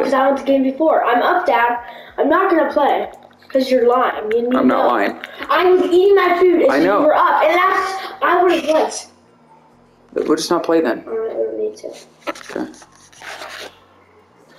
because I went to the game before. I'm up, Dad. I'm not gonna play because you're lying. You, I'm not know. lying. I was eating my food as I know. you were up, and that's I would have went. We'll just not play then. Alright, I don't need to. Okay.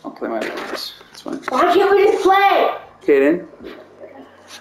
I'll play my games. That's fine. Why can't we just play? Kaden?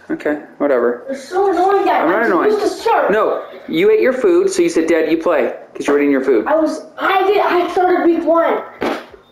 Okay, whatever. You're so annoying, Dad. I'm not annoying. to start. No, you ate your food, so you said, Dad, you play, because you're eating your food. I was. I did. I started week one.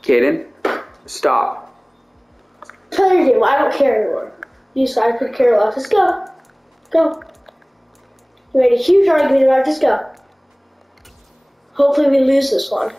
Kaden, stop. Tell game. I don't care anymore. You said I could care less. Let's go. Go. You made a huge argument about it. Just go. Hopefully we lose this one.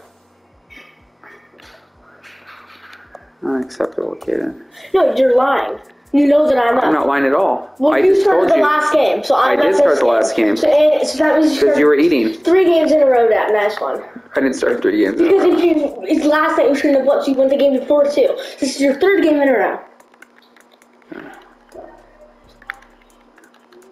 Unacceptable, Kaden. No, you're lying. You know that I'm not. I'm not lying at all. Well, I you just started told the you. last game, so I'm I did start the last game. So, and, so that means you Because you were eating. three games in a row. That nice one. I didn't start three games. Because if you, it's last night, you shouldn't have. So you won the game before too. This is your third game in a row.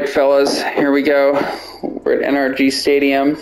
Right, fellas, here we go. We're at NRG Stadium.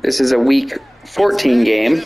This is a week 14 game.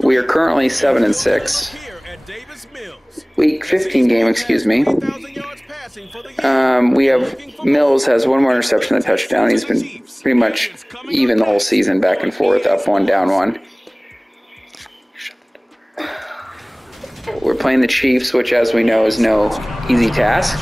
We are currently 7 and 6. Week 15 game, excuse me. Um, we have Mills has one more interception and a touchdown. He's been pretty much even the whole season, back and forth, up one, down one. We're playing the Chiefs, which, as we know, is no easy task.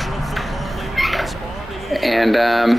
And um,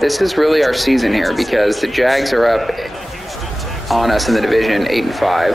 this is really our season here because the Jags are up on us in the division, eight and five.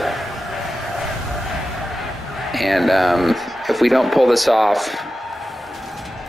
And um, if we don't pull this off,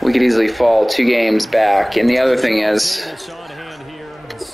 we could easily fall two games back. And the other thing is,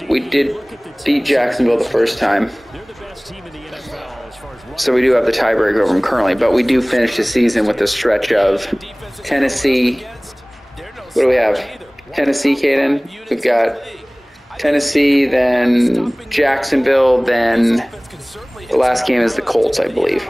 we did beat Jacksonville the first time. So we do have the tiebreaker over them currently, but we do finish the season with a stretch of Tennessee. What do we have? Tennessee, Caden. We've got Tennessee, then Jacksonville, then the last game is the Colts, I believe.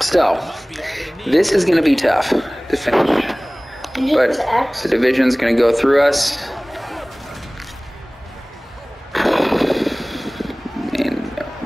So this is going to be tough to finish, but the division's going to go through us.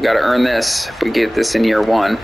Got to earn this if we get this in year one.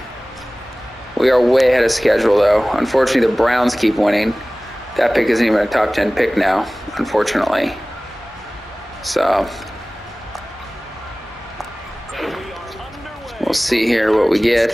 We are way ahead of schedule, though. Unfortunately, the Browns keep winning. That pick isn't even a top 10 pick now, unfortunately. So, we'll see here what we get.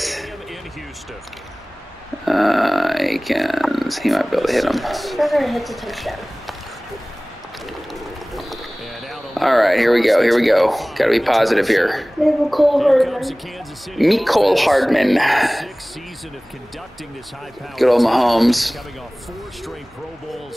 Uh, Aikens, he might be able to hit him. They're gonna hit the touchdown. All right, here we go. Here we go. Got to be positive here. Maybe Cole Hardman. Mecole Hardman. Good old Mahomes.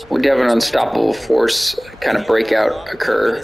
Do have an unstoppable force kind of breakout occur.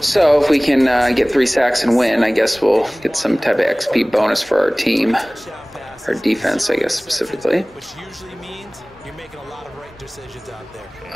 So if we can uh, get three sacks and win, I guess we'll get some type of XP bonus for our team, our defense, I guess specifically.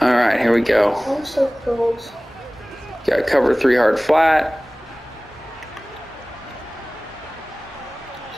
All right, here we go. I'm so cold. Got to cover three hard flat.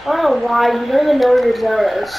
I don't know why. You don't even know where your zone is.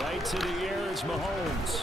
Right to the air is Mahomes.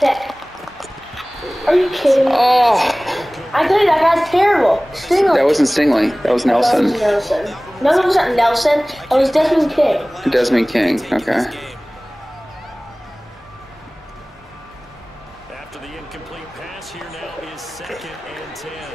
Heck. Are you kidding me? Oh, I tell you, that guy's terrible. Stingley. that wasn't Stingley. That was That was Nelson. Nelson. No, that was not Nelson. That was Desmond King. Desmond King. Okay.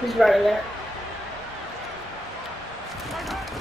He's running there.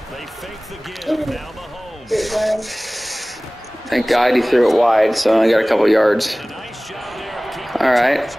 They fake the give. Now Mahomes. Thank God he threw it wide, so I only got a couple yards. A nice job there of keeping All right.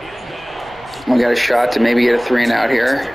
We got a shot to maybe get a three and out here.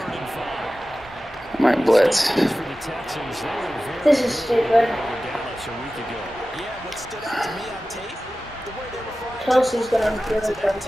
I might blitz. for the Texans. They were very This is stupid. Dallas a. Yeah, what stood out to me on tape, the way they were flying. Kelce's gonna really come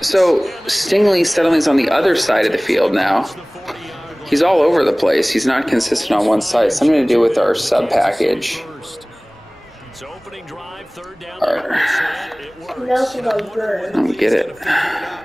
So Stingley is on the other side of the field now. He's all over the place. He's not consistent on one side. Something to do with our sub package. Got I don't get it.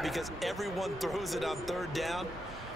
Because everyone throws it on third down.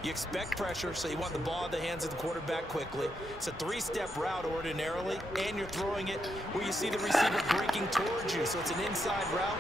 You expect pressure, so you want the ball in the hands of the quarterback quickly. It's a three-step route ordinarily, and you're throwing it where you see the receiver breaking towards you. So it's an inside route.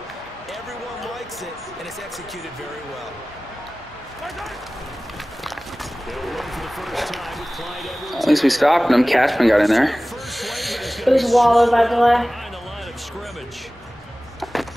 Everyone likes it, and it's executed very well. At least we stopped him. Cashman got in there. It was Waller, by the way. Behind line of scrimmage.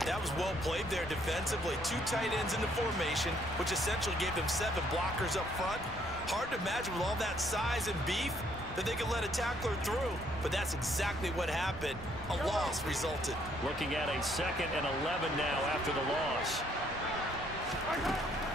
That was well played there defensively. Two tight ends in the formation, which essentially gave them seven blockers up front. Hard to imagine with all that size and beef that they could let a tackler through, but that's exactly what happened. A loss resulted. Looking at a second and 11 now after the loss.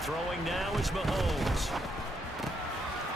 Throwing now is Mahomes.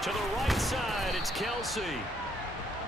To the right side, it's Kelce.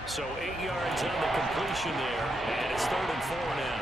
So eight yards on the completion there, and it's third and four now.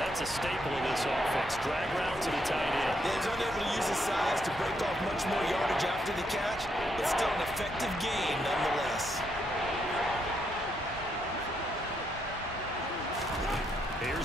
That's a staple of this offense. Drag route to the tight end. Yeah, he's unable to use his size to break off much more yardage after the catch, but still an effective gain nonetheless.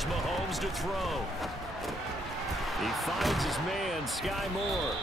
Here's Mahomes to throw. He finds his man, Skyy Moore.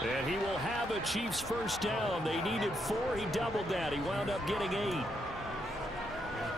And he will have a Chiefs first down. They needed four. He doubled that. He wound up getting eight.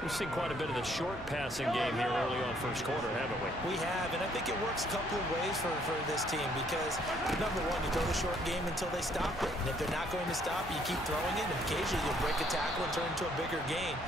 We've seen quite a bit of the short passing game here early on first quarter, haven't we? We have, and I think it works a couple of ways for, for this team because, number one, you throw the short game until they stop it. And if they're not going to stop it, you keep throwing it, and occasionally you'll break a tackle and turn into a bigger gain.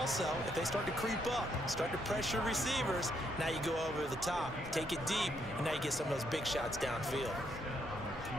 Also, if they start to creep up, start to pressure receivers, now you go over the top, take it deep, and now you get some of those big shots downfield.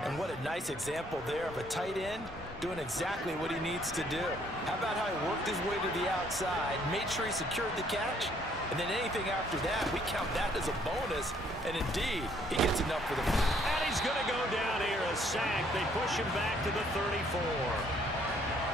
And what a nice example there of a tight end doing exactly what he needs to do. How about how he worked his way to the outside, made sure he secured the catch, and then anything after that, we count that as a bonus. And indeed, he gets enough for the... And he's going to go down here, a sack. They push him back to the 34.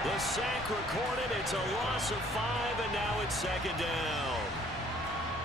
The sack recorded. It's a loss of five, and now it's second down.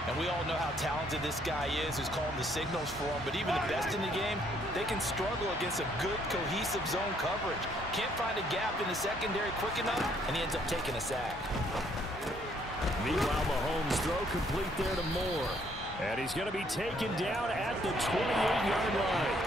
And we all know how talented this guy is who's calling the signals for him. But even the best in the game, they can struggle against a good, cohesive zone coverage. Can't find a gap in the secondary quick enough, and he ends up taking a sack. Meanwhile, Mahomes throw complete there to Moore. And he's going to be taken down at the 28-yard line.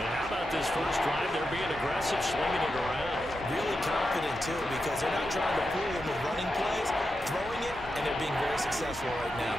And how about this first drive? They're being aggressive, swinging it around. Really confident, too, because they're not trying to fool him with running plays, throwing it, and they're being very successful right now.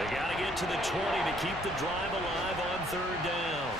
They got to get to the 20 to keep the drive alive on third down.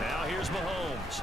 Now here's Mahomes.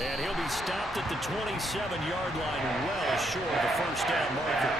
And he'll be stopped at the 27-yard line, well short of the first down marker.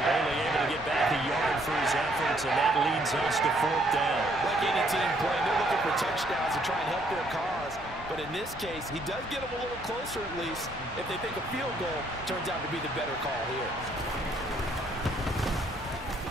Only able to get back a yard for his efforts, and that leads us to fourth down. Like any team playing, they're looking for touchdowns to try and help their cause. But in this case, he does get them a little closer at least. If they think a field goal turns out to be the better call here.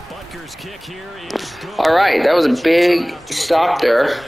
Butker's kick here is good. All right, that was a big stop there.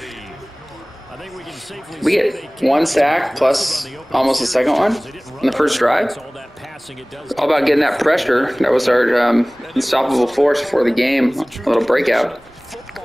We can safely We say get one sack plus on the almost a second one They in the first drive. All that passing it does All about getting that pressure. That was our um, unstoppable force for the game. A little breakout.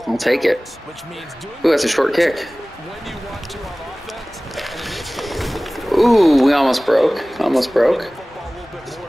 I'll take it. Which means Ooh, that's a short kick. when you want to on offense. And in this case, Ooh, we almost broke. Almost broke.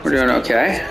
We're doing okay.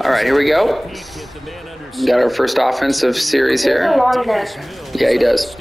All right, here we go. Got our first offensive series here. Yeah, he does.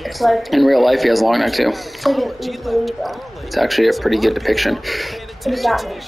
In real life, he has long neck too. it's actually a pretty good depiction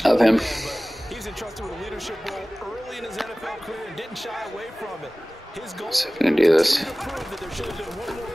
of him. So if can do this.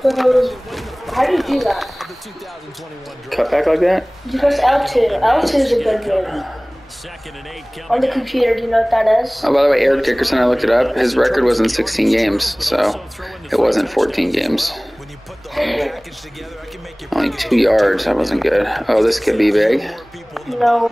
To prove that there should have been one more So, how do you do that? of the 2021 draft. Cut back like that? You press L2. L2 is a good move. Second and eight On the computer, do you know what that is? Oh, by the way, Eric Dickerson, I looked it up. His record was in 16 games, so it wasn't 14 games. When you put the whole package together, I can make you Only two yards. That wasn't good. Oh, this could be big. more people in the No.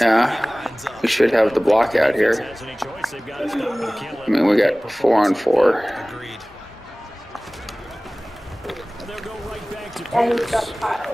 Yeah. he lines up. We should have the block out here. Has any choice, they've got to stop him. Can't let I mean, we got four on four. Agreed. And they'll go right back to And Pierce. he's got piles. Down We got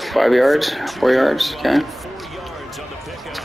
five yards, four yards. Okay. four yards on the pickup.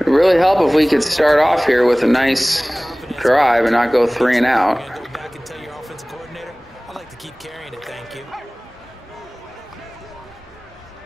It'd really help if we could start off here with a nice drive and not go three and out. And go back and tell your offensive coordinator, I'd like to keep carrying it, thank you.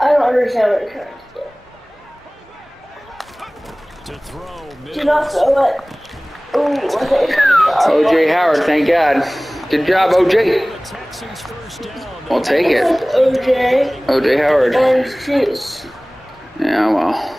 I don't understand what you're trying to do. To throw, Do not throw it. Ooh, it? OJ Howard, thank God. Good job, OJ. The Texans first down. We'll take it. OJ, OJ Howard. Yeah, well.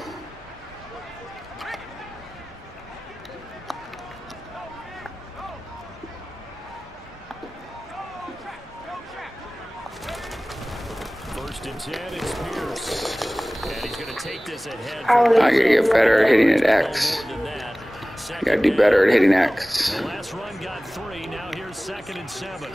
First and 10, it's Pierce. And he's going to take this ahead. I gotta get better at hitting at X. More than that. Second Gotta do better at hitting X. Last run got three. Now here's second and seven.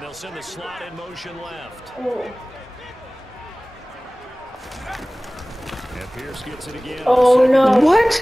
And they'll send the slot in motion left. Ooh. And Pierce gets it again. Oh no. What?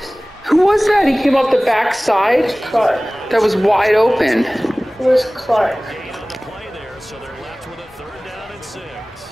Who was that? He came up the backside? Clark. That was wide open. It was Clark. Gain on the play there, so they're left with a third down and six.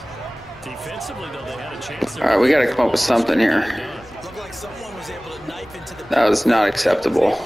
Defensively, though, they had a chance there. All right, we gotta come up with something here. Looked like someone was able to knife into the That was not acceptable.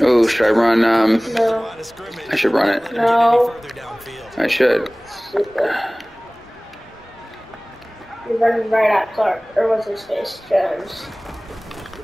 Oh, should I run? Um, No. line of scrimmage I should run it. No. further downfield. I should. You're running right at Clark. Or was his face? Jones.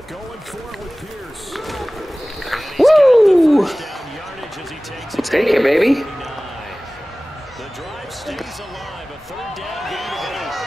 Going for it with Pierce. Woo! Down yardage as he takes Let's take it, baby. The drive stays alive. A third down gain of eight. The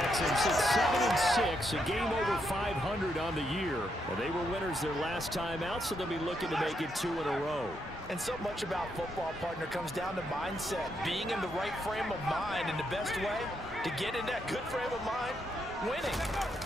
Texans at seven and six, a game over 500 on the year. Well, they were winners their last time out, so they'll be looking to make it two in a row. And so much about football, partner, comes down to mindset. Being in the right frame of mind and the best way to get in that good frame of mind, winning.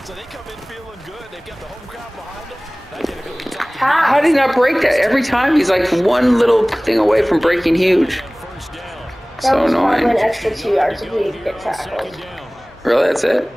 So they come in feeling good. They've got the home crowd behind them. That did going to be tough to How did he not break that? Every time he's like one little thing away from breaking huge. On first down. That So was probably an annoying. extra two yards if we get tackled. Second down. Really, that's it?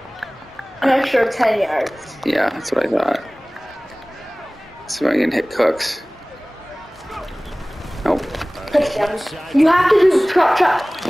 An extra 10 yards. Yeah, that's what I thought. See if I can hit Cooks. Nope. Touchdown. You have to do truck, truck.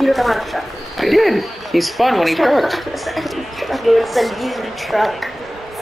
You don't know how to truck. I did. He's fun when he trucks. Truck. You would send you to truck.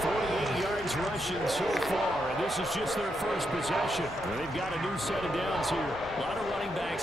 48 yards rushing so far, and this is just their first possession. They've got a new set of downs here.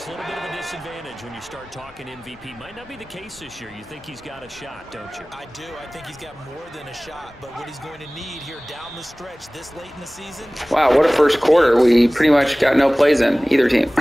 A lot of running backs, a little bit of a disadvantage when you start talking MVP. Might not be the case this year. You think he's got a shot, don't you? I do. I think he's got more than a shot. But what he's going to need here down the stretch this late in the season, Wow, what a first quarter. We pretty much got no plays in either team.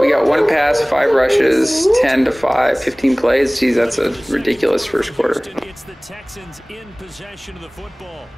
we got one pass, five rushes, 10 to 5, 15 plays. Geez, that's a ridiculous first quarter. It's the Texans in possession of the football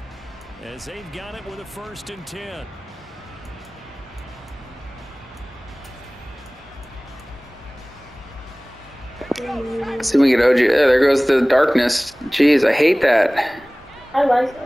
as they've got it with a first and 10. See if we can get OG. Oh, there goes the darkness. Jeez, I hate that. I like it.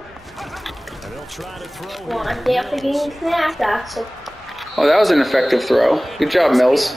And they'll try to throw Well. I'm definitely getting snapped at, so Oh, that was an effective throw. Good job, Mills.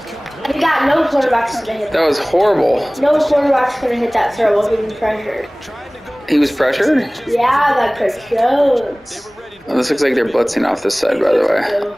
we got no quarterback's gonna hit that. That was horrible. No quarterback's gonna hit that throw while getting pressured. trying to go. He was pressured? Yeah, that could Jones. We're ready to Oh, this looks like they're blitzing off this side, by the way.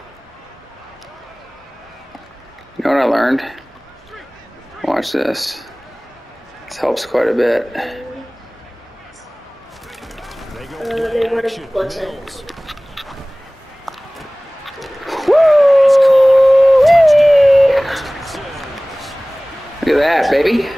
You know what I learned? Watch this. This helps quite a bit. Uh, they play would've action. blitzed it. Mills. Look at that, baby. With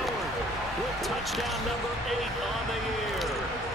touchdown number eight on the year.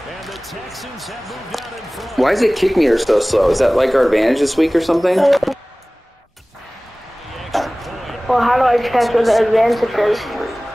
And the Texans have moved out in front. Why is it kick meter so slow? Is that like our advantage this week or something? Point. Well, how do I check what the advantages?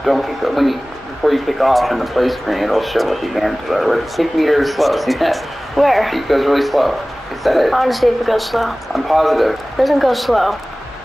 Don't kick when you before you kick off in the play screen. It'll show what the advantages are. Where the kick meter is slow. See that? Where? It goes really slow. It said it. I want to see if it goes slow. I'm positive. It doesn't go slow.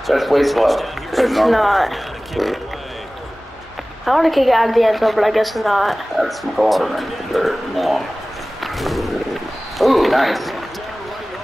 That's way slow. It's not. I want to kick it out of the end zone, but I guess not. That's McCormick. Dirt long. Ooh, nice.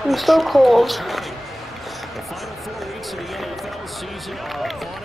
I'm so cold. The final four weeks of the NFL season are upon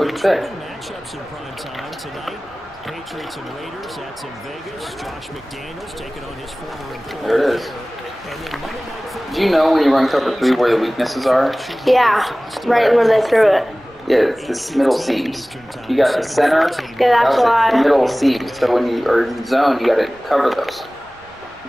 us, and we got some What'd you say? matchups in prime time tonight. Patriots and Raiders, that's in Vegas. Josh McDaniels taking on his former employer. There it is. And then Monday Night Football. Do you know when you run cover three where the weaknesses are? Yeah, right when they threw it. Yeah, it's this middle seams. You got the center. Yeah, that's the why. middle seams. So when you are in zone, you got to cover those.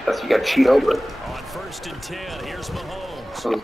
That's you got to cheat over it. On first and ten, here's Mahomes. So Gotta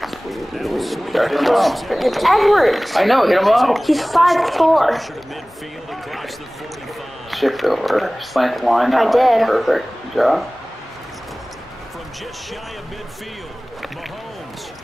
hit him low. It's Edwards. I know, hit him low. He's five four. Pressure to midfield across the 45. Shift over. Slant the line. I did. Perfect. Good job. From just shy of midfield, Mahomes.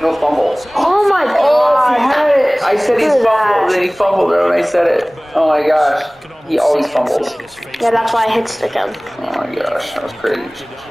No fumbles. Oh my god. Oh, I god. had it. I said he Look at that. fumbled, then he fumbled it when I said it. Oh my gosh. He always fumbles. Yeah, that's why I hit stick him. Oh my gosh, that was crazy.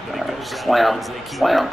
Alright, Slam. Slam.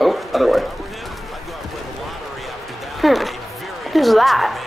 Oh, other way. For him, I'd go out and play the lottery after that. Hmm. Who's that?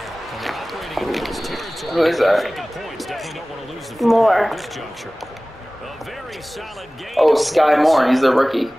Who is that? Taking points, definitely don't want to lose the More. at this juncture. A very solid game. Oh, Skyy Moore. He's the rookie.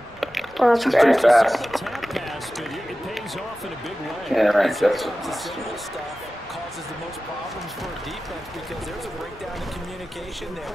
Oh, that's He's pretty fast. A tap pass, but it it pays off in a big way. Yeah, right. That's The simple stuff causes the most problems for a defense because there's a breakdown in communication there.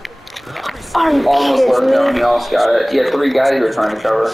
Almost worked me? He almost got it. He had three guys he was trying to cover.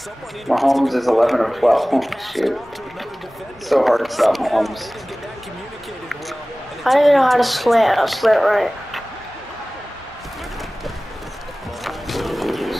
Someone needed Mahomes is 11 of 12. Oh, shoot. to. So hard to stop Mahomes. Didn't get that communicated well. And I don't even know how to slant. I'll slant right.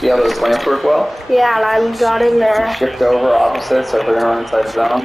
See how those slants work well? Yeah, and I got in there. Shift over opposite, so if they're gonna run inside zone.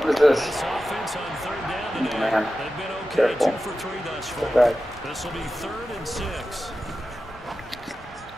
What is this? This offense on third down today. Man. They've been okay. Careful. Two for three thus far. back. This will be third and six.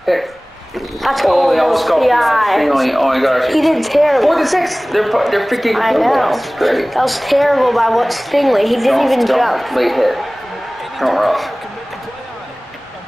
Pick. That's Oh, they almost called PI. Finley. Oh my gosh. He did terrible. to six. They're pu- they're freaking. I know. Great. That was terrible by what Stingley. He didn't Don't- even don't jump. Late hit. Don't rough. can make a play on it.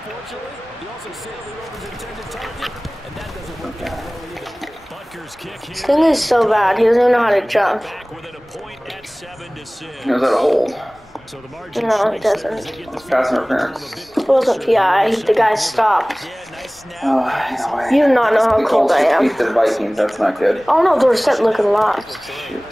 Unfortunately, he also sailed it over intended target, and that doesn't work out well either. Butker's kick here. Stingley's so bad. He doesn't even know how to jump. Back within a point at seven to six. He knows how to hold. So the margin No, it doesn't. as they get the Pass interference. It wasn't PI. The guy stopped. Yeah, nice snap. Oh, no. You do not know how The cold I am. the Vikings. That's not good. Oh no, they're set looking lost. Shoot.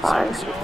Fine. zone.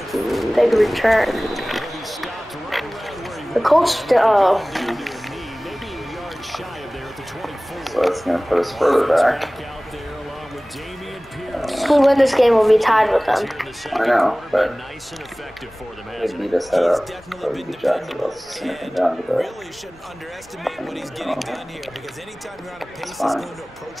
Here's Big return. He'll be stopped right around where he The Colts still. Down uh, to a knee, maybe a yard shy of there at the 24. So that's gonna put us further back. Back out there along with Dameon Pierce. if we win this game, we'll be tied with them. Here in the second I know, but nice and effective for them, They hasn't beat it? us head up. Definitely Probably been beat Jacksonville. dependable. So send them down to the. Really shouldn't underestimate what he's getting done here because anytime you're on a pace that's going to approach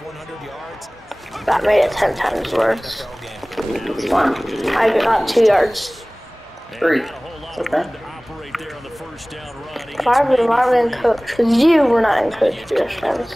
100 yards, That made it ten times worse. all game. It's fine. I got two yards. Three. Not a whole lot It's of okay. room to operate there on the first down run. He gets Why are we, maybe why are we in coach? Because you were not in coach positions.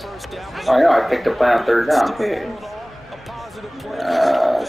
Oh, I know. I picked a play on third down. Hmm. a positive play. Uh,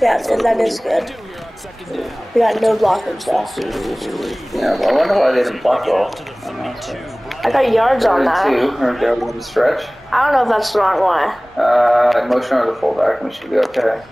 this isn't good. Picking up at least a few Yeah, and that is good. do here on second down. We got no blockers though. Yeah, well, I wonder why they didn't block well. to I don't know. 42. I got yards on that. two. Or go one stretch. I don't know if that's the wrong one. Uh, motion over the fullback. We should be okay.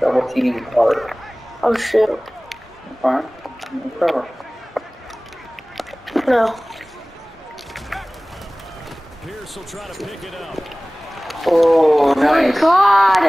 Double team hard. Oh shoot. Fine. No cover. No. Pierce will try to pick it up. Oh, oh nice. God!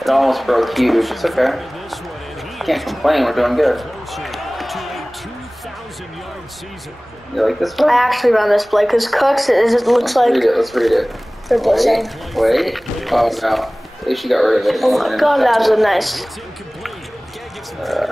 It almost broke huge. It's okay. This one, and he Can't complain. We're doing good. closer to a 2,000-yard season. You like this I actually run this play because Cooks is it looks Let's read like it. Let's read it. they're blitzing. Wait. Oh no. At least you got rid of it. Oh my god, that was a nice. Incomplete.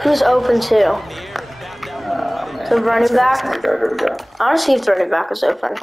Who's open too? Oh, uh, The running Here we back? go. Here we go. I want to see if the running back is open.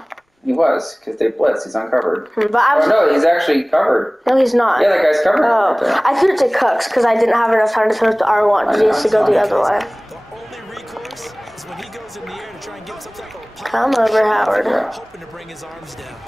He was, because they blitzed. He's uncovered. Hmm, But I Oh was. no, he's actually covered. No, he's not. Yeah, that guy's covered. Oh, right there. I threw it to Cooks because I didn't have enough time to throw it to R1 because he has to go the other way. The only recourse is when he goes in the air to try and get some type of pop, Come over, Howard. Yeah. hoping to bring his arms down.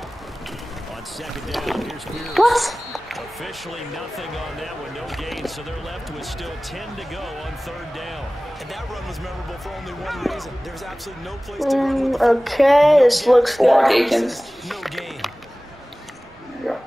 On second down, here's Pierce. What? Officially nothing on that one, no gain, so they're left with still 10 to go on third down. And that run was memorable for only one reason. There's absolutely no place to run Mm, with okay, this looks good. Akins. no gain. There you go.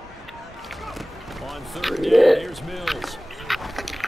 On third Yeah. down, here's Mills.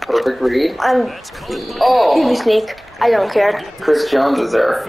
Perfect read. I'm That's caught by Oh, TV sneak. I don't care. Chris Jones is there.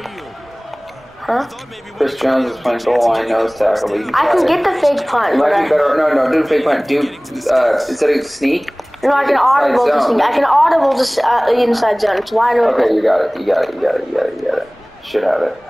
Field. Huh? Chris Jones is playing goal line nose tackle. But I can get the fake punt. You But might be better. No, no, do fake punt. Do uh, instead of sneak. no, I can audible to zone. sneak. I can audible to s- uh, inside zone. It's wide open. Okay, you got it. You got it. You got it. You got it. You got it. Should have it.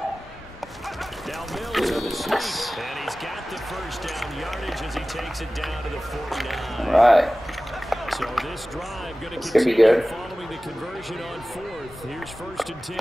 Now Mills on the sneak, and he's got the first down yardage as he takes it down to the 49. All right. So this drive going to This could be continue good. following the conversion on fourth. Here's first and 10.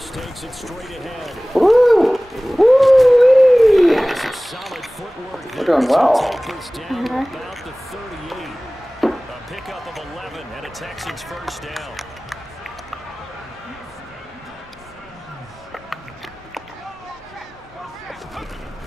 Pierce takes it straight ahead. Woo! Woo! We're doing well. First down uh-huh. about the 38. A pickup of 11 and a Texans first down.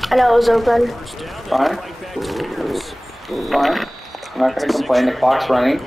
I know it was open. Fine. right back to Pierce. Fine. I'm not going to complain. The clock's running.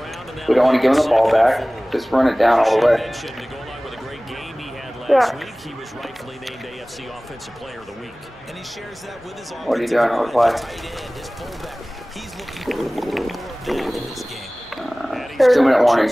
We don't want to give him the ball back. Just run it down all the way. Mentioned to go along with a great game he had last Yeah. week. He was rightfully named AFC Offensive Player of the Week. And he shares that with his What are you doing? line, What play? tight end, his fullback. He's looking for more of that in this game. Uh, and he's Third- Two minute warning.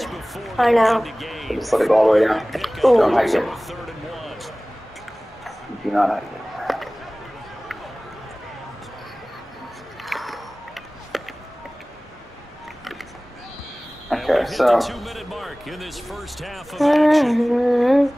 I know. the. Just let it go all the way down. Ooh. Don't hike it. Third and one. Do not hike it. Okay, so the two-minute mark in this first half of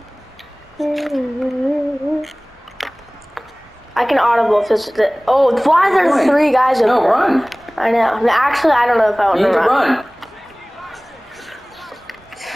I can audible if this is. Oh, why are there three guys over no there? run. I know. Actually, I don't know if I want You to need to run. run.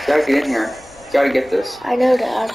Gotta get in here. Gotta get this. I know, Dad.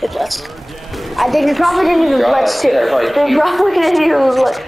It does. I think they probably didn't even God, blitz too. yeah, probably They cheap. probably didn't even blitz.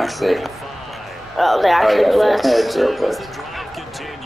I see. Oh, they Oh, actually yeah, blitzed. yeah, it's real quick.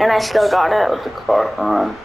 And I still got it. it. the clock run.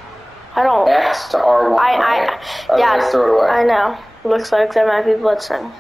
I don't. X to R1. I, right? I, yeah. Throw it away. I know. Looks like there might be blitzing.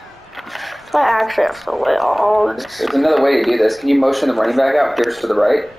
So I actually have to wait all of this. There's another way to do this. Can you motion the running back out? Pierce to the right?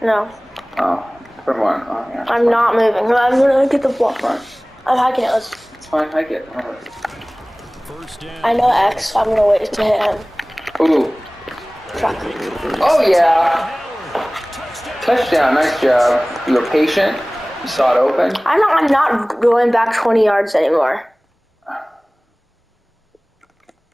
No, Oh, from one. Oh, yeah. I'm not moving. I'm gonna get the ball. Fine. I'm hiking it. Let's, It's fine. Hike it. First down. I know X. I'm gonna wait to hit him. Ooh. Truck. Oh, yeah. Touchdown. Nice job. You're patient. You saw it open. I'm not. I'm not going back 20 yards anymore. That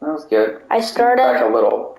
was good. I started. Back a little.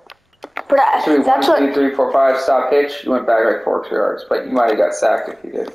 but I, one, that's two, what. three, four, five. Stop pitch. You went back like four extra yards, but you might have got sacked if you did.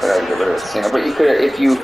But I get rid of know. But you could have if you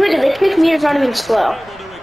wait, they pick me. It's not even slow.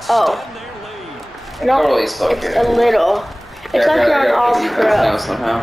Oh. No, totally slow it's kid. a little. It's like you're on all pro. somehow.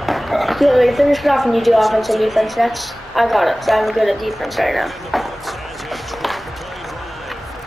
Yeah, wait, finish it off and you do offense and defense next. I got it, so I'm good at defense right now.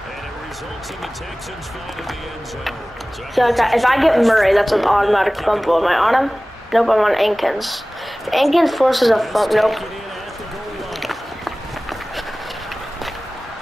And it results in the Texans finding the end zone. So So if I, if I get Murray, that's an automatic fumble. Am I on him? Nope, I'm on Ankins. If Ankins forces a fumble. Nope.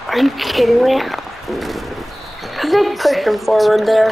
Are you kidding me? They pushed him forward there.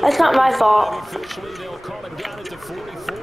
That's not my fault. officially they'll call him down at the 44.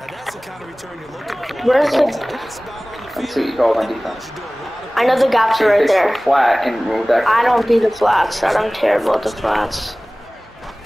Now that's the kind of return you're looking for. Where's the? That spot on the Let's see what you called on defense. I know the gaps are right there. Flat and move that. I don't do the flats. Dad. I'm terrible at the flats.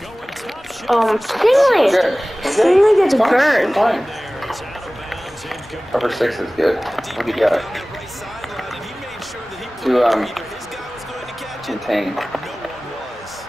Going top shot. Um, Stingley. Stingley gets Fine, burned. Fine. There, it's out of bounds. Incomplete. Cover six is good. What do you got? On that right sideline, and he made sure that he To um either his guy was going to catch it, contain. no one was.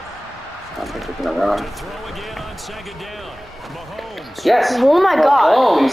I don't think we're gonna run. Throw again on second down. Mahomes. Yes. Oh my God.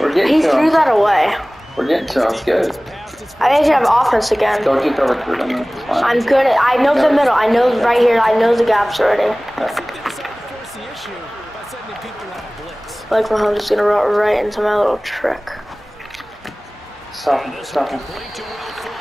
We're getting He to threw him. that away. We're getting to him. Good. I need to have offense again. Don't do cover three. I mean, it's fine. I'm good at, I know the middle. I know right here. I know the gaps already. They decided to force the issue by sending people on a blitz. Like Mahomes is gonna roll right into my little trick. Stop him. Stop him. Complete to Will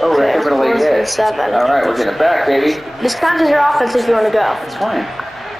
Oh, we're Okay, having a late hit. seven. All right, we're getting it back, baby. This counts as your offense if you want to go. It's fine.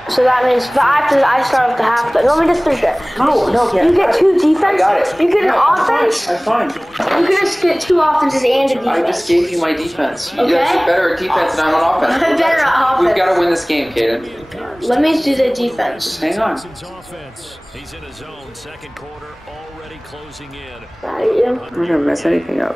So that means, but I have to, I start with the half. But let me just finish it. No, no, yeah. You get two defense. I got it. You get an Yeah, offense. That's fine. You can just get two offenses and a I defense. I just gave you my defense. You Okay. guys are better at defense than I'm on offense. I'm better at offense. We've got to win this game, Kaden. Let me do the defense. Hang on. Texans offense. He's in his zone. Second quarter already closing in. I'm not gonna mess anything up.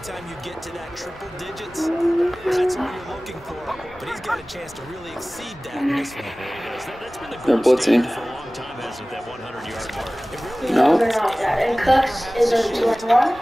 Anytime you get to that triple digits, that's what you're looking for. But he's got a chance to really exceed that in this one. That's been the They're gold blitzing. standard for a long time, hasn't that 100-yard mark? No. They're not that. And Cooks is a two and one,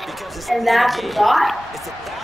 and that's a dot.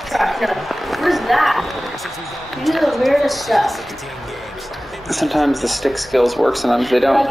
Sorry, no. What is that? You do the weirdest stuff. Sometimes the stick skills work, sometimes they don't.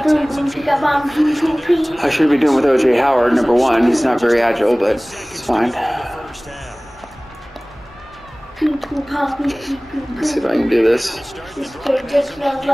I should be doing with OJ Howard, number one. He's not very agile, but it's fine. Let's see if. I can do this. This kid just won't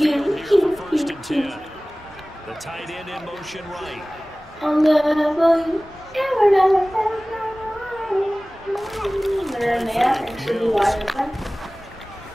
you. you, First you, and you. 10. The tight end in motion right. I'm gonna you. Never.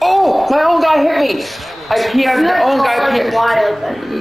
Oh, my own guy hit me. I You the own guy. PM'd. wide open.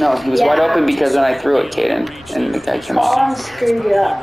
No, he was Yeah. wide open because when I threw it, Caden, and the guy came off. Collins screwed you up.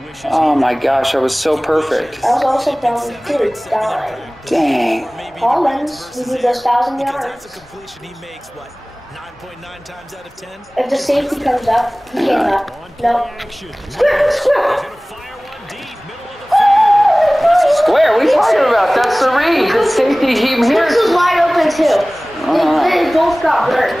One he Oh my gosh, I was so perfect. I was also down with dying. Dang. Maybe Collins, he did those thousand because that's yards. a completion he makes, what, 9.9 times out of 10? If the safety comes up, he came up. on play No. action. Square, square. Gonna fire one deep, middle of the field. Square, what are you talking about? That's the read. The safety team here. Cooks was wide open too. Uh-huh. They, they both got burned.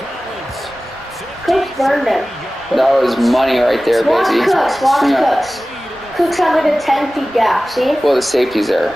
Collins, Cooks burned him. That was money right there, Watch baby. Cooks, watch Yeah. Cooks. Cooks had like a 10 feet gap, see? Well, the safety's there.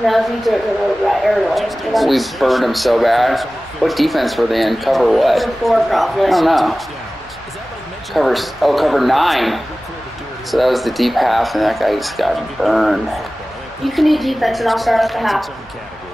No, if you do it to the right or right. We burned them so bad. What defense were they in? Cover what? Four probably. I don't know. Is that what he mentioned? Cover, oh, cover nine. So that was the deep half, and that guy just got burned. You can do defense and I'll start off the half. Zone category.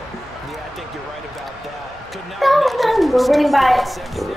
Yeah, I think you're right about that. Could not No, no, We're winning by, secondary.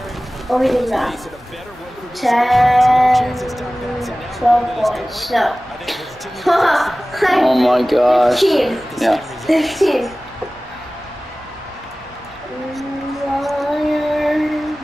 oh, we did not. He's in a better win producer. 10, 12 points. No. I think if the team Oh my gosh. 15. Yeah. 15.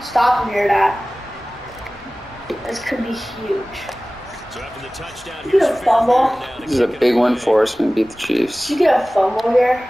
Stop him here, Dad. This could be huge. So after the touchdown, You get a fumble. This is a big one for us when we beat the Chiefs. You get a fumble here,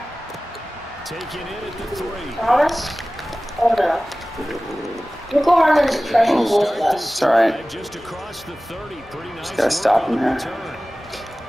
taking in at the three. Thomas? Oh no. We'll go around and just pressure both of us. It's alright. Just across the 30, pretty nice. gotta stop him here.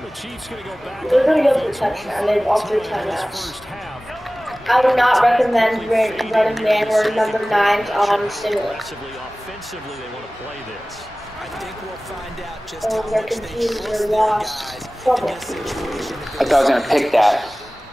The Chiefs gonna go back. We're gonna go for touchdown. They have all three timeouts. first half. I would not recommend running man or number nines on stimulus. Aggressively, offensively, they want to play this. I think we'll find out just Oh, how they're much they confused. trust They're their lost. guys in Trouble. situation. I thought I was gonna pick that.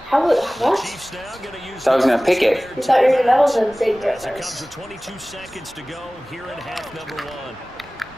How would, what? Chiefs now gonna use Thought I was gonna pick it. You thought you were, that was a big As it comes with 22 seconds to go here in half number one.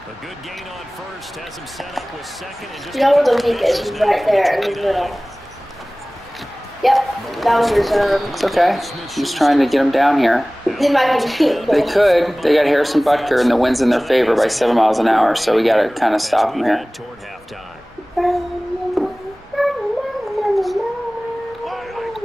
A good gain on first has him set up with second and just You know where the weak is? He's right there in the middle. Yep, that was your zone. It's okay. I'm just trying to get them down here. They might be They could. They got Harrison Butker, and the wind's in their favor by seven miles an hour, so we gotta kind of stop them here. toward halftime.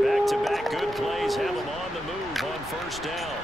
Back to back good plays have him on the move on first down.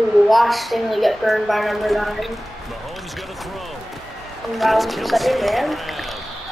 Ooh, watch Stingley get burned by number nine. Mahomes gonna throw. And that was second man.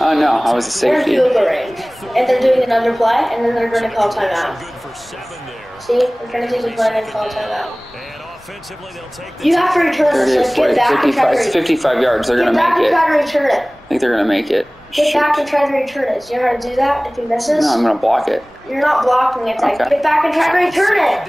Oh no, I was a They're safety. field goal range. And they're doing another play, and then they're going to call timeout. Good for seven there. See? They're going to take a play and call timeout. And offensively, they'll take You have to return 30 this. or So 40, get back and try 55, to, 55 yards. They're gonna back make and it. I try to return it. think they're gonna make it. Get Shoot. back and try to return it. Do you know how to do that? If he misses, No, I'm gonna block it. you're not blocking it. Okay. get back and try to return it.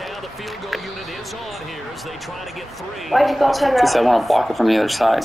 Down. The field goal unit is on here as they try to get three. Why'd you call Because I timeout? want to block it from the other side.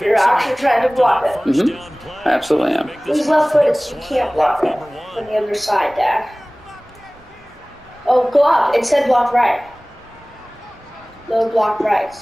You're actually trying to block it. First Mhm. I absolutely am. Make this He's left footed, so you can't block it from the other side, Dad. Oh, go up. It said block right. No block right.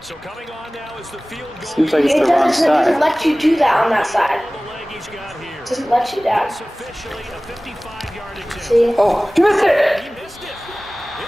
So coming on now is the field goal. Seems like it's It the wrong doesn't, it doesn't let you do that on that side. the leg he's got here. It doesn't let you, Dad. It's officially a 55-yard attempt. See? Oh, you missed it! He missed it.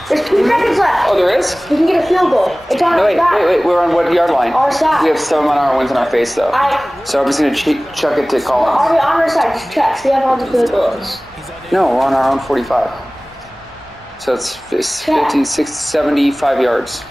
There's two seconds left. Oh, there is? We can get a field goal. It's on No, wait, side. wait, wait. We're on what yard line? Our side. We have seven on our wins in our face, though. I, So I'm just gonna che- chuck it to Collins. on, the, on our side, just check. See how long the field goal is. No, we're on our own 45. So it's, it's 50, 60, 75 yards.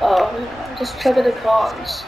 Oh, just check it to Collins.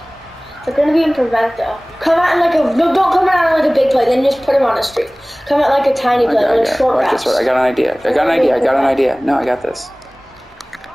They're gonna be in prevent though. Come out in like a no, don't come out in like a big play. Then just put him on a streak. Come out like a tiny I play, got, like yeah, short watch routes. I got an idea. I got an idea. I got an idea. No, I got this.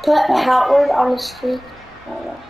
Put Howard on the streak. I don't know.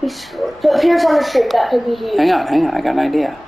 He's short. Put Pierce on the streak. That could be huge. Hang on, hang on. I got an idea.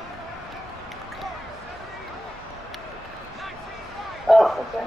Oh, okay.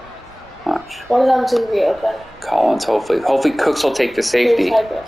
Watch. One of them's gonna be open. Collins, hopefully. Hopefully Cooks will take the safety. type it.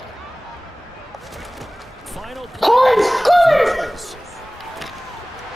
Final play. Collins! Collins!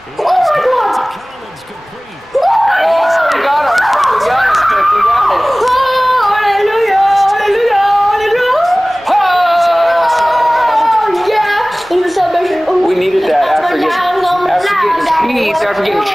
Oh my God! Collins complete. Oh, oh, we got him.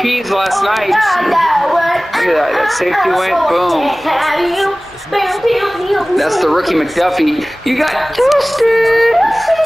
Cheese last night. Look at that. That safety went, boom. That's the rookie McDuffie. You got toasted.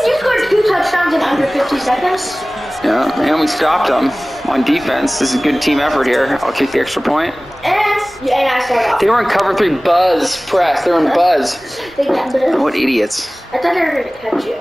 You scored two touchdowns in under 50 seconds. Yeah, and we stopped them on defense. This is a good team effort here. I'll kick the extra point. And Yeah, and I started off. They were in cover three buzz press. They were in buzz. They got better. What idiots. I thought they were gonna catch you.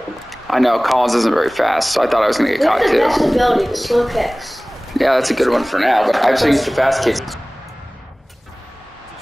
I know Collins isn't very fast, so I thought I was gonna get We caught have the best too. ability, the slow kicks. Yeah, that's a good one for now, but I've seen the fast kicks.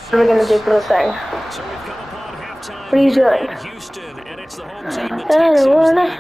What are we gonna do for the thing? So we've come upon halftime What are you doing? in Houston, and it's the home team, the I don't wanna have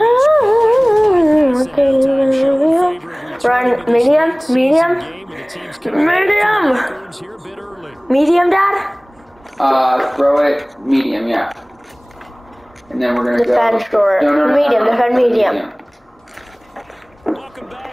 Run, medium, medium, medium, here a bit early. medium, Dad. Uh, throw it medium, yeah. And then we're gonna Defend go. short. Medium, defend medium. Welcome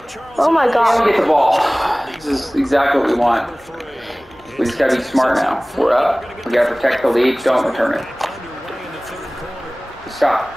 back, Charles. Oh my Get the ball. This is exactly what we want. We just gotta be smart now. We're up. We gotta protect the lead. Don't return it. Underway in the third quarter. Stop.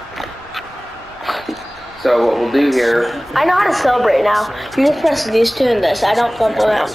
So what we'll do here, I know how to celebrate now. You just press these two and this. I don't fumble them.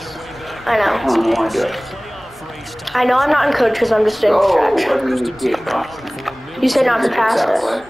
I I know. don't want to do it. Playoff race time. I know I'm not in coach because I'm just doing Oh, stretch. I mean, we get Boston. You said not to pass That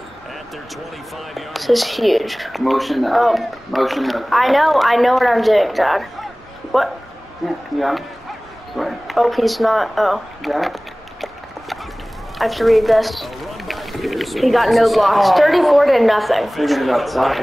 this. Play. At their 25-yard This is huge. Motion the, Oh. motion the. I know, I know what I'm doing, Dad. What? Yeah, you got it. Go ahead. Oh, he's not. Oh, Yeah. I have to read this. He got no blocks. 34 to nothing. They're gonna go outside.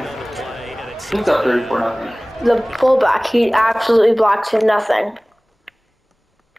Who's up 34 nothing? The fullback, he absolutely blocked to nothing.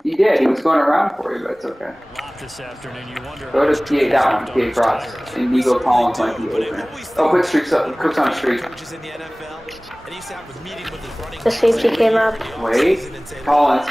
He did. He was going around for you, but it's okay. lot this afternoon. You wonder Go to PA down, PA cross, and Nico Collins might be open. Oh, quick streaks up. Cooks on streak. The NFL, and he used to have a meeting with his running The safety came up. Wait, Collins.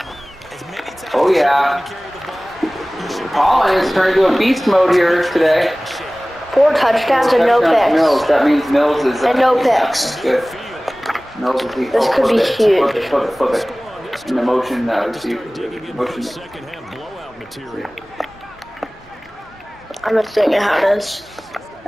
as many times Oh yeah. you carry the ball, Collins turned into a beast mode here today. Four touchdowns and no Touchdown to Mills. picks. That means Mills is. uh, And no picks. Good. Mills is. This could be huge. Flip it, flip it, flip it. In the motion, uh, receiver. digging Motion. second half blowout material. I'm just doing it how it is.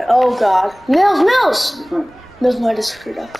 Oh God. Mills, Mills! Mills might have screwed up.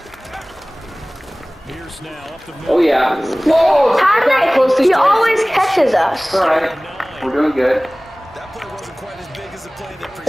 Here's now up the Oh yeah. Whoa! How did I? He always catches us. All right. We're doing good.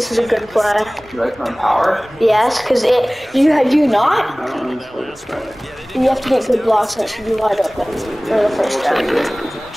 This is a good play. You like my power? Yes, because it. You have you not? I don't know what it's right. You have to get good blocks and it should be wide open for the first down.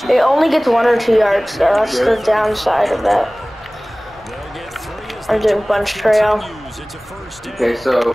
It only gets one or two yards, so that's the downside of it. They'll get three as I'm doing bunch trail. use. It's a first down. Okay, so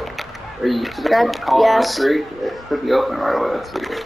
are you supposed to That- call on the yes. three? It could be open right away. That's weird.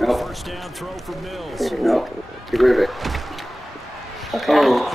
Nope. First down throw for Mills. Nope. Get rid of it. Okay. Oh,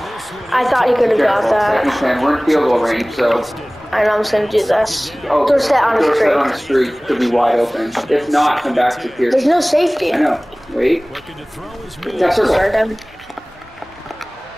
I thought he could have got. Second that. ten. We're in field goal range, so. I know I'm just gonna do this. Oh, Throw set on throw a set on a streak could be wide open. If not, come back to Pierce. There's no safety. I know. Wait. Looking to throw his Mills. That's circle. Him.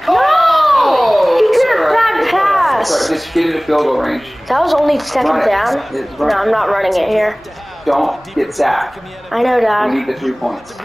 Oh! He could have bad pass. Sorry, just get into field goal range. That was only second Run down. No. I'm not running it here. Don't get sacked. I know, We Dad. need the three points.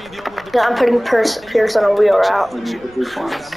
No, I'm putting Pierce, Pierce on a wheel route. We need the three points.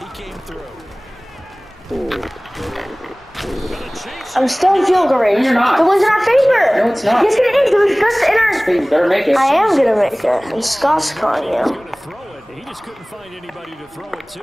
That play, he came through. I'm still in field goal range. No, you're not. The one's in our favor. No, it's not. Yes, it is. It was just in our. Hey, you better make it. I am gonna make it. And Scott's calling you. Throw it. He just couldn't find anybody to throw it to.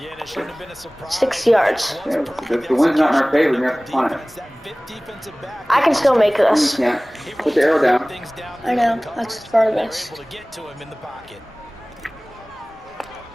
Yeah, and it shouldn't have been a surprise. Six yards. Yeah, the, the wind's not in our favor. We're have to punt it. Defense, that fifth defensive back, I can still make this. can't. Put the arrow down. things down I there know. and cover. That's part of They were this. able to get to him in the pocket.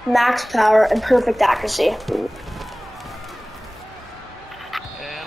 Max power and perfect accuracy. And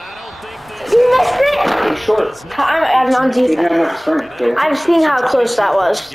I don't think that You missed it. He's short. I'm, I'm on defense. have enough strength. Okay? I'm seeing how close that was.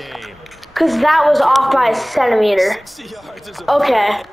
Cause that was off by a centimeter. 60 yards is a Okay.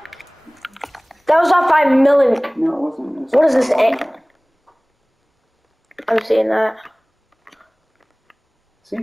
That was off by a millimeter. No, it wasn't. What is this? A- eh? I'm seeing that. See?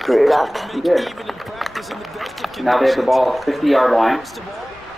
Screwed up. He did. even in practice in the best of Now they have the ball at 50 yard line. First of all,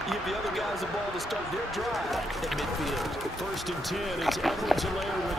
you give the other guys the ball to start their drive at midfield. First and 10. It's Edwards-Helaire with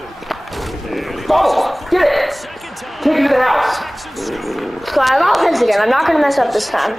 it. Oh, get it! Second time. Take it to the house. Texans. So I'm offense again. I'm not gonna mess up this time.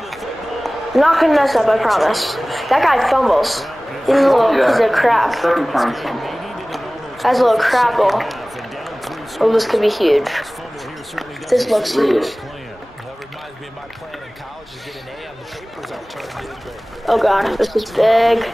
I'm not gonna mess up, I promise. That guy fumbles. He's a little piece of crap. Second time. so. That's a little crapple. And down three Oh, this could be huge. fumble here certainly doesn't This looks huge. plan. That reminds me of my plan in college to get an A on the papers I turned in, but Oh god, this is big.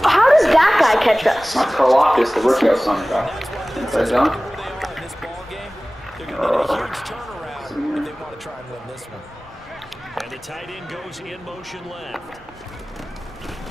How does that guy catch us? That's Karlaftis, the rookie I was talking about. Inside zone. where they this ball game, they're going to need a huge turnaround if they want to oh, try and win this one. And the tight end goes in motion left.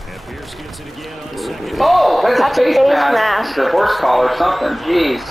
And Pierce gets it again on second. Oh, that's, That's a a face face mask. mask. The horse collar or something. Jeez.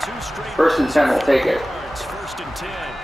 Two First and ten will take it. yards. First and ten.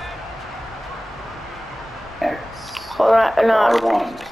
X. Hold on, no. R1.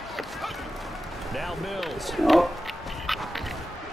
Now Mills. Nope.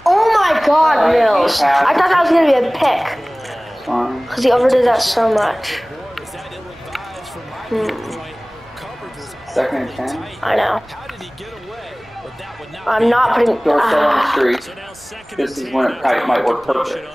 Oh my God, Alright, Mills! I thought that was gonna be a pick Fine. because he overdid that so much. Boy, was that ill-advised from my Hmm. viewpoint. Coverage was Second and 10. I know. How did he get away? But that would not I'm not putting. Dorsett on the Ah. street. So now second This is when it probably might work perfect.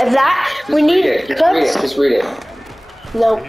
On If that we need. it. Just read it. Just read it. nope.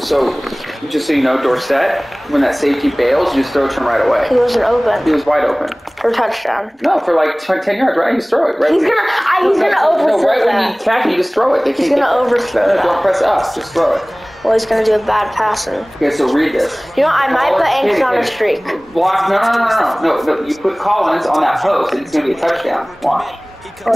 So, just so you know, Dorsett, when that safety bails, you just throw it to him right away. He wasn't open. He was wide open. for touchdown. No, for like t- 10 yards, right? You just throw it. Right He's when- gonna. I, he's gonna No, overthrow right when that. you tack you just throw it. They He's gonna overthrow No, don't press us. Just throw it. Well, he's gonna do a bad passing. Okay, so read this. You know, I might put Anson on a streak. Block. No, no, no, no, no, no. You put Collins on that post, and it's gonna be a touchdown. Watch. No,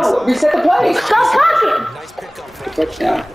no. Reset the play. Stop talking! Touchdown.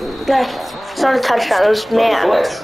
It's not a touchdown. It was man. Nice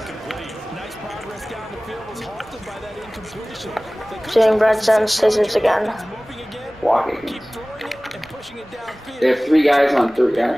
down the field was halted by that incompletion. They could Doing breadstone scissors again. moving again, Block it. keep throwing it and pushing it downfield. They have three guys on three. Yeah.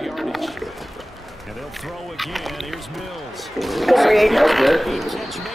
And they'll throw again. Here's Mills. Good read. That was good. Catch made.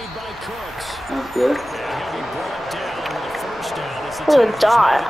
That was good. And he'll be brought down with a first down as What a Texans dot.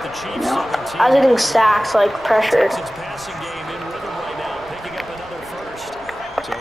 Yeah. I was getting sacks like pressured. Texans passing game in rhythm right now, picking up another first. So from the 17 now, here's a first and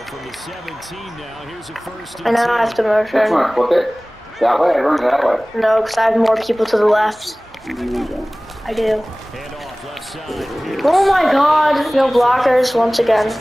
And now I have to Which motion. one? Flip it. That way. I run that way. No, because I have more people to the left. Mm-hmm. I do. Hand off left side. Oh my god, no blockers once again. I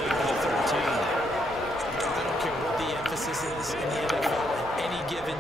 don't care what the emphasis is in the NFL at any given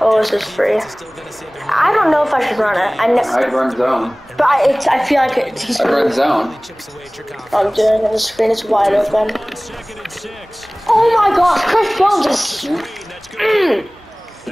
Oh, this is free. It's still going to say the I don't know if I should run it. I know, I'd run zone. but I, it's, I feel like it's, he's I'd run zone. chips away at your confidence. I'm doing it. The screen is wide open. On second and six. Oh my gosh, Chris. Screen, that's good.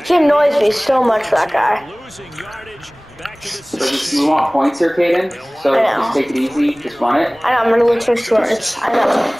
He annoys me so much, that guy. Losing yardage. Back to the So just, 16. we want points here, Caden. So just take it easy. Just run it. I know, I'm gonna look for shorts. I know.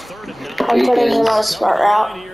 I'm putting him on a smart route.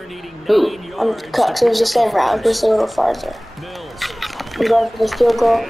Who? yards. cut, it was the same route, just a little farther. I'm going for this field goal.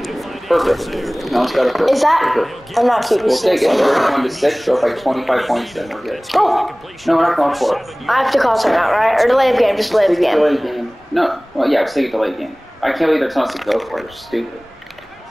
Perfect. No one's got a first. Is that? Perfect. I'm not keeping We'll take it. First one to six. So if like 25 points, then we're good. Oh! No, we're not going for it. I have to call something out, right? Or delay the game, just delay the game. delayed game. No. Well, yeah, just take it delayed game. I can't believe they're telling us to go for it. They're stupid.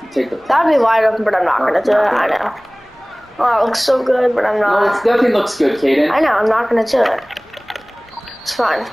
You take the. That would be wide open, but I'm not gonna do it. I know. Oh, it looks so good, but I'm not. No, it's, not. nothing looks good, Kaden. I know, I'm not gonna do it. It's fine.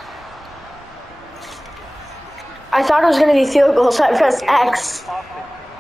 I thought it was gonna be field goal, so I pressed X.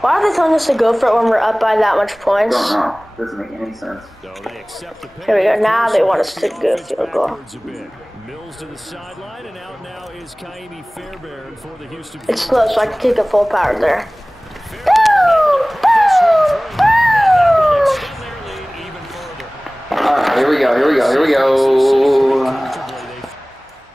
Why are they telling us to go for it when we're up by that much points? don't know. Doesn't make any sense. So they accept the Here we go. Now they want us to go field goal. A. Mills to the sideline, and out now is Kaimi Fairbairn for the Houston. It's close, so I can kick it full power there. Extend their lead. All right, here we go. Here we go. Here we go.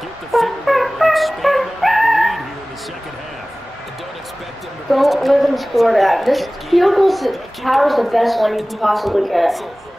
Get the field goal and expand on that lead here in the second half. Don't expect them to Don't let them score that. This field goal power is the best one you can possibly get.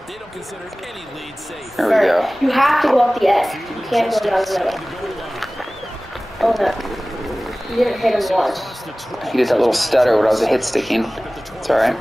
They don't consider any lead safe. Here we go. You have to go up the edge. You can't go down the middle. Oh no. You didn't hit him once. He did that little stutter when I was a hit sticking. It's all right.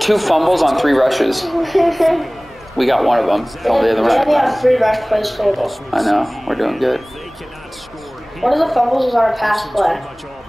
Two fumbles on three rushes. We got one of them. All the other We only have three rush plays total. I know. We're doing good. They cannot score. One of the fumbles was on a pass play. Much all.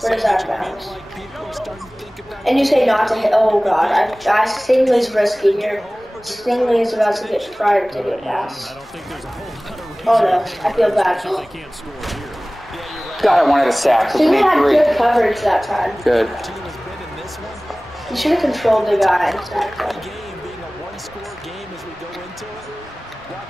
Where is that bounce? Like people are starting to think about And you say not to hit. Oh god, I, I Stingley's risky here. Stingley is about to get tried to get pass. I don't think there's a whole lot of reason Oh no, I feel bad. they can't score here. God, I wanted a sack. We Stingley need had three. good coverage that time. Good. team has been in this one. You should have controlled the guy.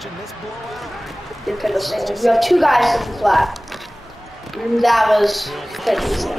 Watching this blowout. You could have seen it. You have two guys to the flat. And That was 50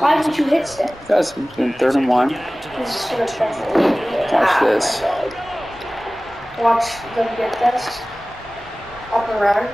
Why didn't you hit stick? Guys, in third and one. He's just gonna try to Watch ah. this. Watch them get this. Up and run.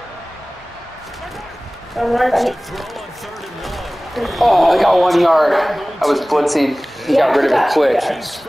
And run. Oh, I got one yard. I was blitzing. He got rid of it quick. First.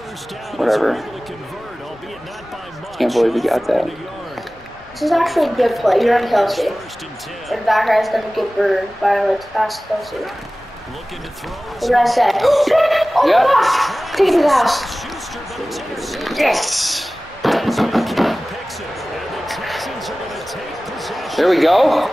Whatever. Able to convert, albeit not can't believe we got that. This is actually a good play. You're on Kelce. And 10. And that guy's gonna get burned by like past Kelce. Looking to throw. What did I say? oh Yep. my gosh! Take it to the house. Schuster, but it's intercepted. Yes. It. And the Texans are going to take possession. There we go.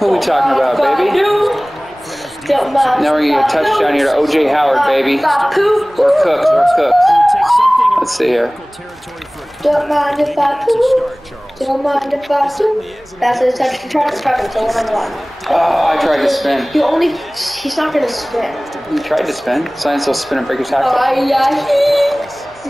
Who are we talking about, oh, baby? Now we're gonna get a touchdown here to OJ Howard, baby. Bapu. We're cooked. We're cooked. Take something Let's see here. Territory for a Don't mind if I poo. Don't mind if I poo. That's a touch. Try to spin it. So one on one. Oh, I tried to spin. You only. He's not gonna spin. You tried to spin. Science will spin and break your tackle. Maya,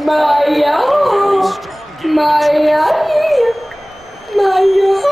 Maya, Maya, Maya.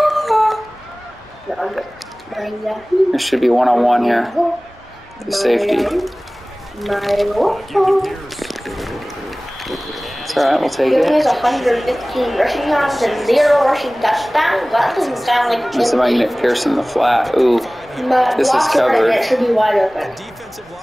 No, I'm good. Maya. There should be one on one here. The safety. Maya. It's alright, we'll take He it. has 115 rushing yards and zero rushing touchdowns. That doesn't sound like a Let's see if I can get Pearson the flat. Ooh, My This is right covered. there should be wide open.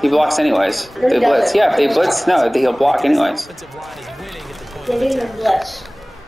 He blocks anyways. No, They blitz. doesn't. Yeah, if they blitz, no, he'll block anyways. defensive line is winning at the. They didn't blitz.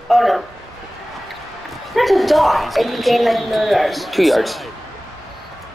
Oh no. That's a dot, and you gain like no yards. Two yards.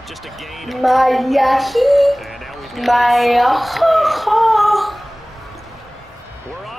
Just a gain. Maya, And now we've got Maya, ha ha.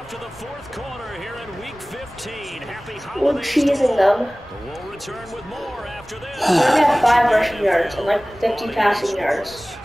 We're off to the fourth quarter here in week 15. Happy We're holidays. cheesing them. We'll return with more after this. They only have five rushing yards and like 50 passing yards.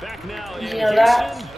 Back now Did you know that? Houston.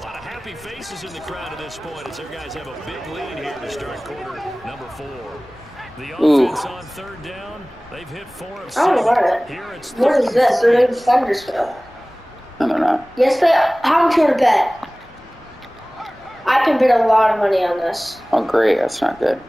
A lot of happy faces in the crowd at this point as their guys have a big lead here to start quarter number four. The Ooh. offense on third down. They've hit four of I don't know seven. what it. Here it's What is this? They're doing Thundersville. No, they're not. Yes, they. are. How much you want to bet? I can bet a lot of money on this. Oh, great. That's not good.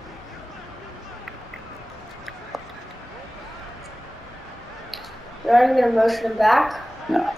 You're not even gonna motion him back. No. now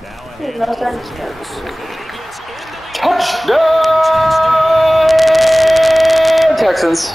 ahead. No Thundersville. He gets into the Touchdown! Texans.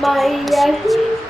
Dameon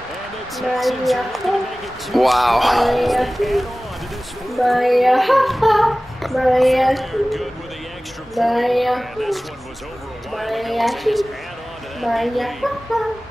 Wow. Maya, add on to Maya, ha ha, Maya, good with the extra point. Maya, And this one was over a while ago. Maya, Just add on to that. Maya, ha ha.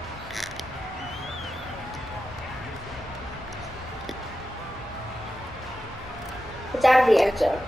It's out of the end zone.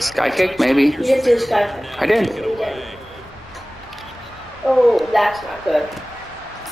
Sky kick, maybe. You didn't do sky kick. I did. Did. Oh, that's not good.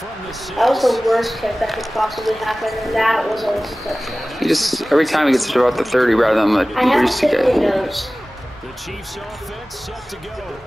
From the six, That was the worst kick that could possibly happen, and that was almost a touchdown. He just every time he gets to about the 30 rather than the I have used to tickly get. nose. the Chiefs offense set to go.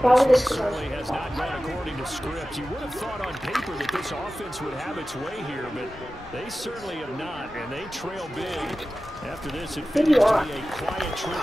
Probably this Certainly has not gone according to script. You would have thought on paper that this offense would have its way here, but they certainly have not, and they trail big. After this, it Maybe figures to be a quiet trip.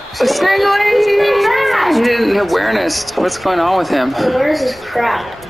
He didn't have awareness. What's going on with him? Where is this crap?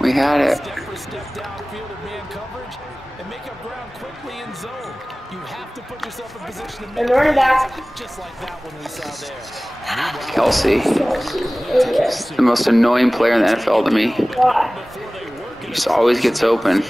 We had it. Step for step downfield in man coverage and make up ground quickly in zone. You have to put yourself in position to make running back, just like that one we saw there. Kelce, idiot. the most annoying player in the NFL to me. Why? He just always gets open.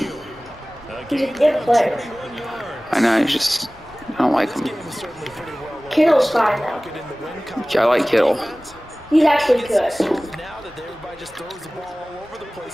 He's a good player. I know. He's just. I don't like him. Game is certainly pretty well run. Kittle's fine now. Get in the win column. I like Kittle. He's actually good.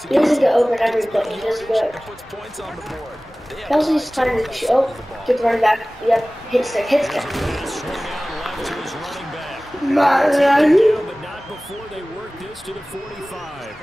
He doesn't get open every play. He's just good. and puts points on the board. They have Kelce's trying to chill. Get the running back. Yep. Hit stick. Hit stick. Swing out left to his running back. Man. Yeah, but not before they work this to the 45.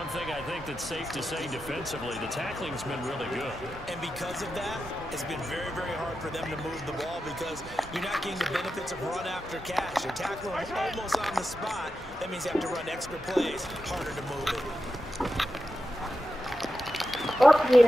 One thing I think that's safe to say defensively, the tackling's been really good. And because of that, it's been very, very hard for them to move the ball because you're not getting the benefits of run after catch. You're tackling almost on the spot. That means you have to run extra plays. Harder to move it.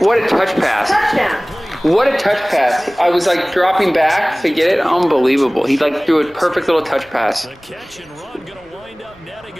What a touch pass. touchdown. What a touch pass. I was like dropping back to get it. Unbelievable. He like threw a perfect little touch pass. The catch and run going to wind up netting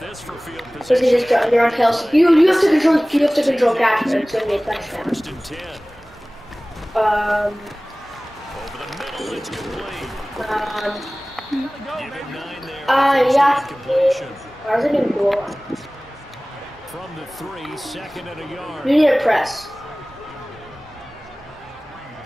him If we would have 30. thrown that, the one would have picked. So how about this for field So he position? just under on Kelce. You you have to control you have to control catch and it's gonna be a touchdown. First and 10. Um Over the middle, it's complete. um Give him uh yeah. Completion. Why is it in goal? From the three, second and a yard. You need to press.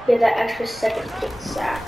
Get that extra second kick sack.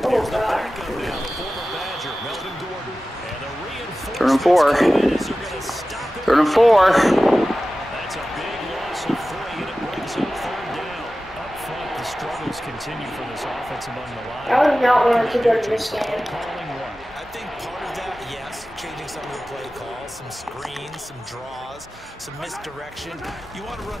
Oh god. Backup now, former Badger, Melvin Gordon. And the reinforcements Third and four. are going to stop it. Third and four. That's a big loss of three, and it brings up third down. Up front, the struggles continue for this offense among the line. I would not want to go to this game. I think part of that, yes, changing some of the play calls, some screens, some draws, some misdirection. You want to run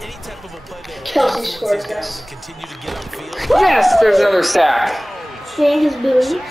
any type of a play that Kelce influences scores these guys this. continue to get upfield. Yes, there's another sack. Change his belief.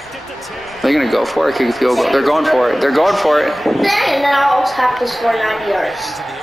They're gonna go for it. Kick a field goal. They're going for it. They're going for it. Then now have to score 90 yards.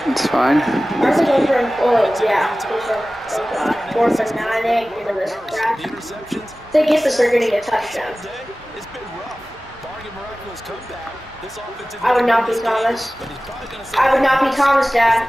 It's fine. Ours are going for an oh yeah. For uh, god. Fourth and nine, eight, get this crap. The interceptions, If they get this, they're gonna get a touchdown. today, it's been rough. Bargain miraculous comeback. This offense is I would not be Thomas. but he's probably going to say I would not be Thomas, Dad.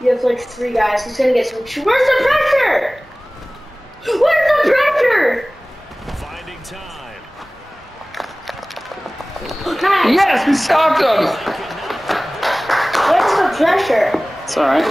You have like three guys. He's gonna get some. Where's the pressure? Where's the pressure? Finding time. Yes, we stopped them. Where's the pressure? It's all right.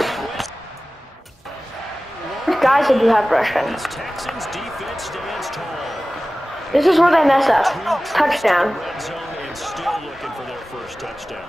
Guys that do have Russian. Texans defense stands tall. This is where they mess up. Touchdown. Red zone and still looking for their first touchdown.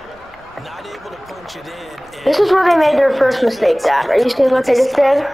Not able to punch it in. This is where they made their first mistake, Dad. Are you seeing what they just did?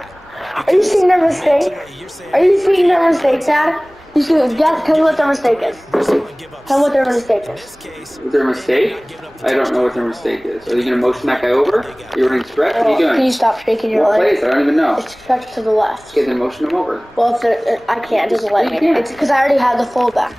Are you seeing their mistake? you're Are you seeing their mistake, Dad? You see, Dad, tell me what their mistake is. someone give up Tell me what their mistake is. Was there mistake? I don't know what their mistake is. Are you gonna motion that guy over? You're running stretch? What are you oh, doing? Can you stop shaking your What leg? I don't even know. It's stretched to the left. Okay, then motion him over. Well, if there, I can't. It doesn't let You me. can't. It's because I already have the fullback.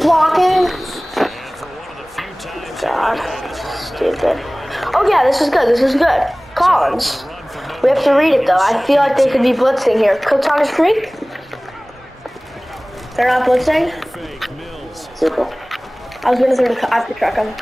Blocking. and for one of the few times God, stupid. Oh yeah, this is good. This is good. Collins. We have to read it though. I feel like they could be blitzing here. Coach streak. They're not blitzing. Circle. I was gonna throw the. I have to track him.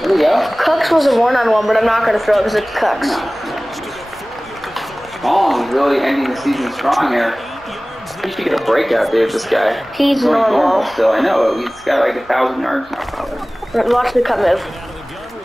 There we go. Cooks was a one-on-one, but I'm not gonna throw it because it's Cooks. Collins really ending the season strong here. He should get a breakout, Dave. This guy. He's Going normal. Still, I know. He's got like a thousand yards now, probably. Watch the cut move.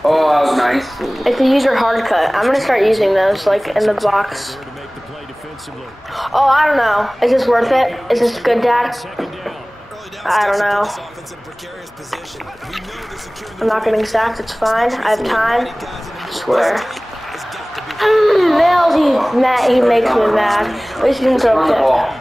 Oh, that was nice. It's a user hard cut. I'm gonna start using those like in the box. To make the play defensively. Oh, I don't know. Is this worth it? Is this good, Dad? Second down. Early down I don't know. This offense in a precarious position. We know they're securing the I'm not getting sacked. It's fine. I have time. guys in the middle Swear. has got to be Mm, Nails, he, mad, he makes me mad. At least he didn't throw a pick. ball.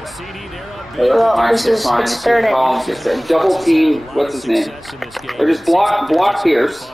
The CD there up Hey, Well, this is- it's third and- Collins gets it. Double team. What's his name? success in. Or just block, block Pierce.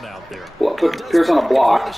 Fun out there. Blo- Put Pierce on a block,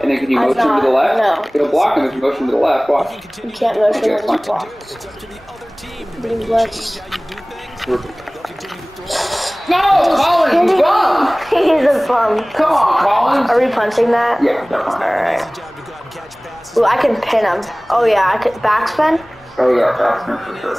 and then can you I'm motion to the left? no. It'll block him if you motion to the left. Watch. You can't motion Okay, block. To team Being make blitzed. how you do things. We're- They'll continue to throw. No, Collins, you bum! He's a bum. Come on, Collins. Are we punching that? Yeah, definitely. Alright. Easy job to go out and catch passes. Ooh, I can pin him. Oh yeah, I can backspin. Oh yeah, that's for sure.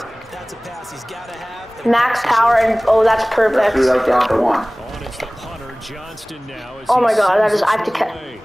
A pass he's got. Max power and oh that's perfect. that down to one. On is the punter, Johnston now. as Oh my God, that is I have to this cut- away.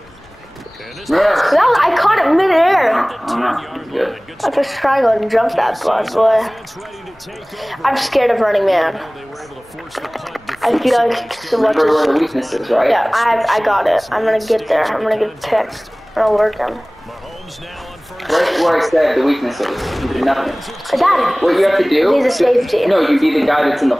And this Yes. That was, I caught it midair. I don't know. Good. I just tried to and jump that bad boy. defense ready to take over. I'm scared of running man. They were able to force the punt I feel like so much Remember the is. weakness is, right? Yeah, I I got it. I'm gonna get there. I'm gonna get picked. I'm gonna work him. Mahomes now on first. Right where I said the weaknesses. You did nothing. Dad, What you have to do? He's a safety. No, you be the guy that's in the.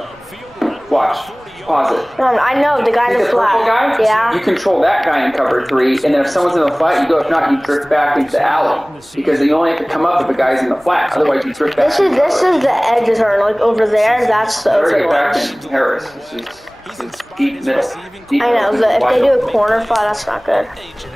Watch. Pause it. no, I know the guy in the the purple flat. guy? Yeah. You control that guy in cover three, and then if someone's in the flat, you go. If not, you drift back into the alley because you only have to come up if the guy's in the flat. Otherwise, you drift back. This is this is the edges are like over there. That's the open back in Harris. This is, is deep middle. Deep I know, but if they do a corner fly, that's not good.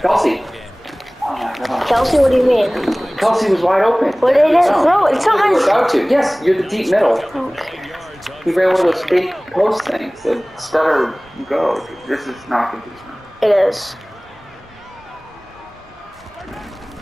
Kelce. Oh. Kelce, what do you mean? Kelce was wide open. Well, they didn't No. throw it. It's You were about to. Yes, you're the deep middle. He ran one of those fake post things that stutter go. This is not conditioner. It is.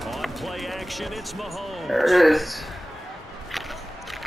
On play action, it's Mahomes. There it is.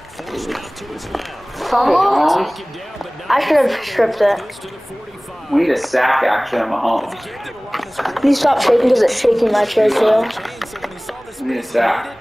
Forced out to his left. Fumble? Mahomes. Taken down, but not I should have stripped it. close to the 45. We need a sack action on Mahomes. Can you stop shaking because it's shaking my chair too? We need a sack.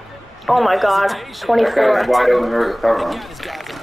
Oh my god. That guy was 24. wide open. We were covering.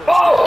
Oh!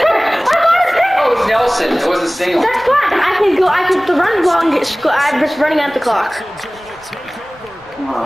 Oh, it was Nelson. It wasn't Single. That's fine. I can go. I can run the ball and get. Sc- I'm just running at the clock. Wow.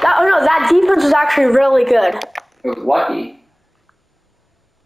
That, oh no, that defense was actually really good. It was lucky.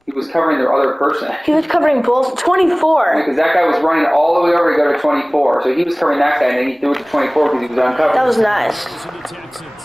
He was covering their other person. He was covering both. 24. Because that guy was running all the way over to go to 24. So he was covering that guy, and then he threw it to 24 because he was uncovered. That was nice. Goes to the Texans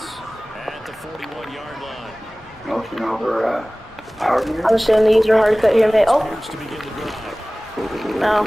at the 41-yard line. Motion over uh, Howard here. I'm assuming the user hard cut here. May oh First to begin the drive. no,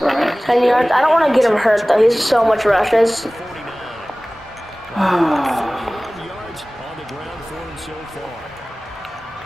Right. 10 yards. I don't want to get him hurt though. He's so much rushes. 49. yards on the ground for him so far.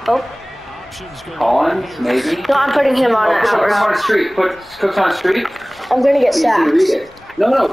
Oh Collins, maybe. no, I'm putting him on Oh, an put Cooks on the street. Put Cooks on street. I'm gonna get You can read sacked. it. No, no.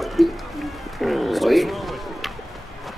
Wait.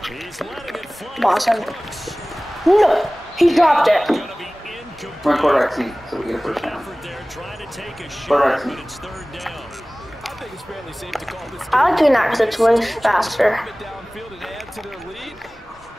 He's letting it fly. Awesome. No, he dropped it. Gonna be Run quarterback seat, so we get a first down. effort there, to take a Quarterback shot, seat. but it's third down. I think it's fairly safe to call this I like doing that because it's way faster. it downfield and add to their lead.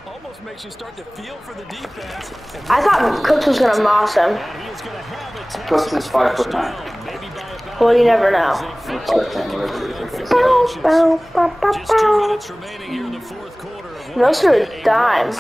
Almost makes you start to feel for the defense. I thought Cooks was gonna moss him. And gonna have Cooks is five foot nine. maybe by Well, you never know. Five ten, whatever it is, I guess. Bow, bow, bow, bow, bow. minutes remaining here in the fourth quarter. of what Those are been a dime.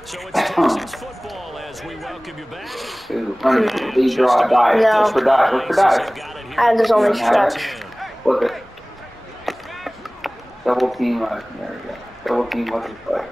One-sided affair. So it's Texans football as we welcome you back. Ooh, Run, lead draw, dive. No. Look for dive. Look for dive. Got. I there's only stretch. Flip it. Double team, uh, there we go. Double team, what's it play?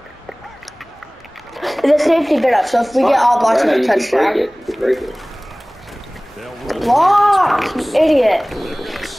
It's a safety bit up, so if we get all blocks, Yeah, it's a can break touchdown. it. You can break it. They'll run Block, you idiot.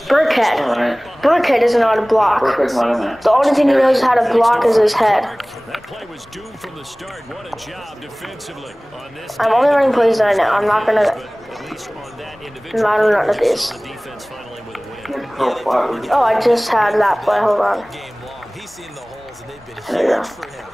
Burkhead. Alright. Burkhead doesn't know how to block. Burkhead's not in there. The only thing he knows how to block is his head. That play was doomed from the start. What a job defensively on this. I'm only running plays that I know. I'm not gonna. But at least on that individual. I don't know none of these. The defense finally with a win. You have to throw flat with- Oh, I just had that play. Hold on. game long, he's seen the holes and they've been There you go. for him.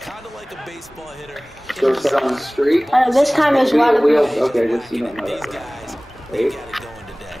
Kind of like a baseball hitter. Go sit on the street. Uh, this time there's a lot Wheel, of. wheel, okay, just, you don't know These that. guys, Wait. got it going today.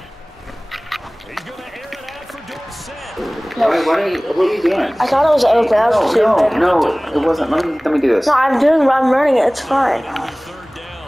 He's going to air it out for Dorsett. Why, why are you, what are you doing? I thought it was open. That was No, stupid. no, no, it wasn't. Let me, let me do this. No, I'm doing. I'm running it. It's fine.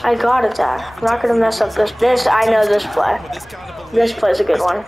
I got it, Dad. I'm not gonna mess up this. This I know this play. This kind of This play's a good one.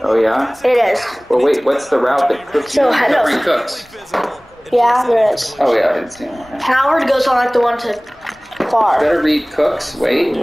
Oh, yeah? It is. Well, wait, what's the route that Cooks So, uses? I know. Covering Cooks. Yeah, there is. Oh, yeah, I didn't see him. Howard goes on like the one to far. Better read Cooks. Wait.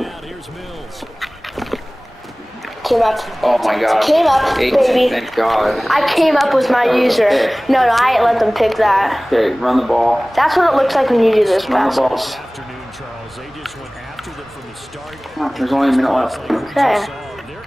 Out here's Mills. Came up. Oh, my God. Came up, Eight, baby. Thank God. I came up with my user. No, no, I ain't let them pick that. Okay, run the ball. That's what it looks like when you do this Run the ball. Afternoon, Charles. They just went after them from the start. There's only a minute left. Okay.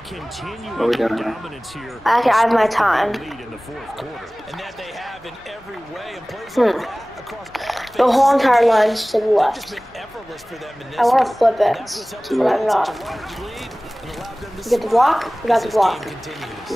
What are we doing here? I, I have my time. The fourth quarter. And that they have in every way and plays Hmm. like that across The whole entire line's to the left. been effortless for them in this I want to flip it, That's what's helped To them but I'm not. Such a large lead and allowed them to You get the block? You got the block. game continues.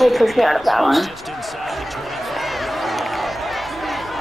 They pushed me out of bounds. Just inside the 25.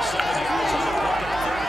Seven yards on the play.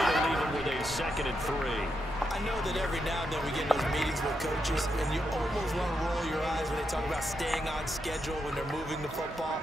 They'll leave them with a second and three. I know that every now and then we get those meetings with coaches, and you almost want to roll your eyes when they talk about staying on schedule when they're moving the football.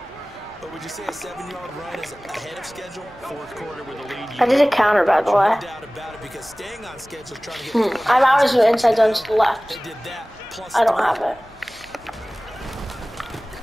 But would you say a seven-yard run is ahead of schedule? Fourth quarter with a lead. I did a counter, by the way. No doubt about it, because staying on schedule is trying to get Hmm. I'm out of the inside zone to the left. They did that. I don't have it.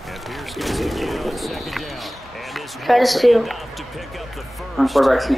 And Pierce gets it on second down. And this Try to steal. to up the first.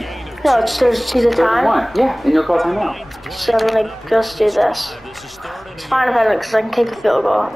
No, it's there's see the time. one. Yeah, and you'll call timeout. So I'm gonna just do this. This is third and It's fine if I don't, because I can take a field goal.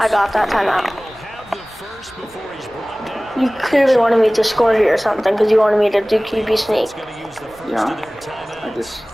I got that timeout. will have the first before he's brought down. You clearly wanted me to score here or something, because you wanted me to do QB sneak. Going to use the first Yeah. of their timeouts. I just,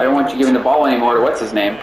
I don't want you giving the ball anymore to what's his name.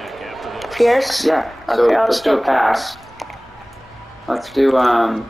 Pierce? Yeah. So Okay, let's do a go pass. Let's do um.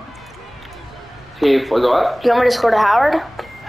PA will go up. You want me to score to Howard?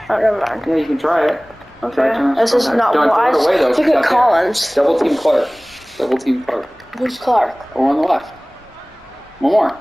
Oh, never mind. Yeah, you can try it. Okay. to- This is not Don't wise. away though. It's at out there. Collins. Double team Clark. Double team Clark. Who's Clark? Or on the left. One more.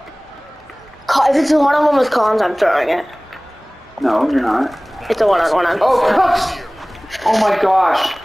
If it's a one-on-one with Collins, I'm throwing it. No, you're not. It's a one-on-one. I'm Oh, Cooks! Oh my gosh.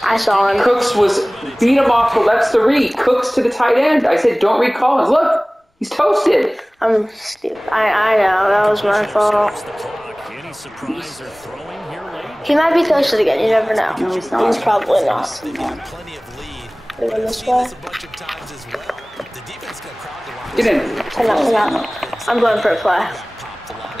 I saw him. Cooks was beat him off. The, that's the read. Cooks to the tight end. I said, don't read Collins. Look, he's toasted. I'm stupid. I, I know. That was my fault. The clock. Any surprise or throwing here late? He might be toasted again. You never know. No, he's not. He's probably not. They've plenty of lead. They run We've this seen way. this a bunch of times as well. The defense going crowd the line. Get in. Time out, time out. I'm going for a play. Pop the line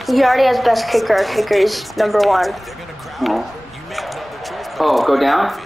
of He already has best kicker. Our kicker is number one. Oh. Oh, go down?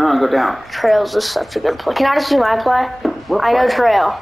No, go down. Trails is such a good play. Can I just do my play? What I know play? trail.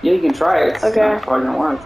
Yeah, you can try it. It's Okay. not probably gonna work.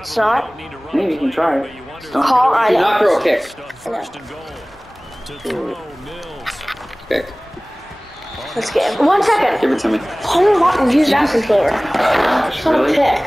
It's not? Maybe you can try it. Don't Call do not throw a kick. First and goal. To throw Mills. Kick. Let's get him. One second. Give it to me. Homer Martin used that controller. Not a Really? pick.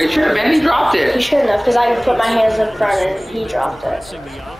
It should have been. He dropped it. He shouldn't have, because I put my hands in front and he dropped it.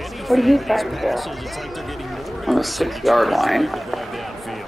It's like they're getting more On the six yard line. the ball downfield.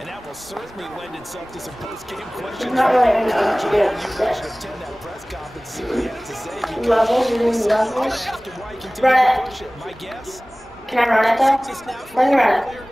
And that will certainly lend itself to some post-game questions. Not really anything to do You with should six. attend that press conference, see what he has to say. because Levels, we're doing levels. asked him why he continued Run it. push it. My guess, Can I run it though? Let me run it.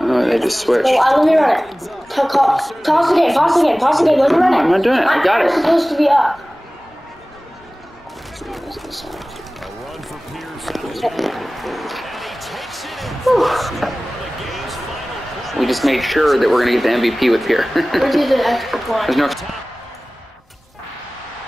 Oh, they just switched. No, I let me run it. Pa- ca- Pause the game, pause the game, pause the game, let me run it. I'm not doing it. I got I'm it. supposed to be up. A run for Pierce out of the And he takes it in Whew. on the game's final play. We just made sure that we're gonna get the MVP with Pierre. We'll do the extra point. There's no.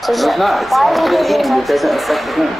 So It's not. It's Why not would the game. It doesn't affect the game.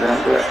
They don't do it.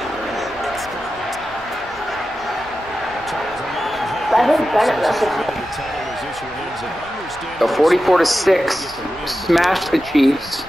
I think Bennett messaged The title as this one ends, and understand So 44 to six, smashed the Chiefs.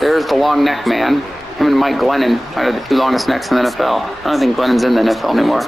There's the long neck man. Him and Mike Glennon have the two longest necks in the NFL. I don't think Glennon's in the NFL anymore.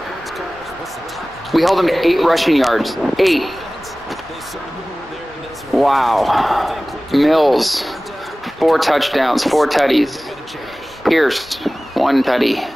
We held him to eight rushing yards. Eight. Wow. Mills, four touchdowns, four tutties. Pierce, one tutty.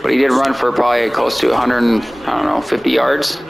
But he did run for probably close to 100, I don't know, 50 yards.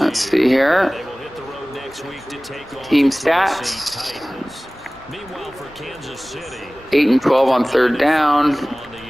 Let's see here. They will hit the road next week to take on Team the Tennessee stats. Titans. Meanwhile, for Kansas City, 8 and 12 on third down.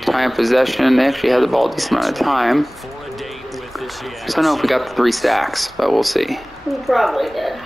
Time possession. They actually had the ball a decent amount of time. for a date with the Seattle. So I don't know if we got the three stacks, but we'll see. We probably did.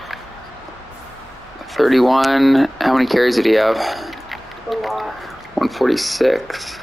31. How many carries did he have? A lot. 146.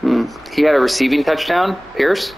Hmm. He had a receiving touchdown, Pierce?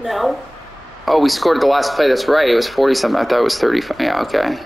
No. Oh, we scored the last play. That's right. It was 40 something. I thought it was 35. Yeah, okay.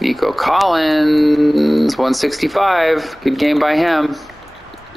Nico Collins, 165. Good game by him.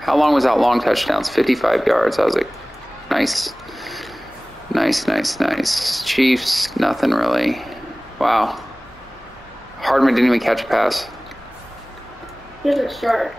How long was that long touchdowns? 55 yards. I was like, nice. Nice, nice, nice. Chiefs, nothing really. Wow. Hardman didn't even catch a pass. He doesn't start.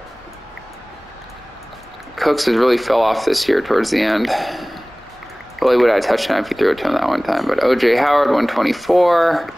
Cooks has really fell off this year towards the end. Really would have touchdown if he threw it to him that one time. But OJ Howard, 124.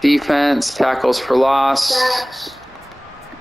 Defense, tackles for loss.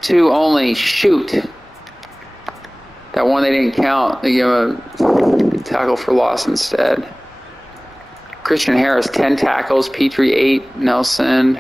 Two only. Shoot. That one they didn't count. They gave a tackle for loss instead. Christian Harris, 10 tackles. Pitre, 8. Nelson.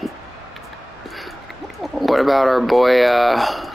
What about our boy, uh,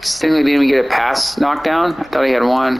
Stingley didn't even get a pass knockdown. I thought he had one.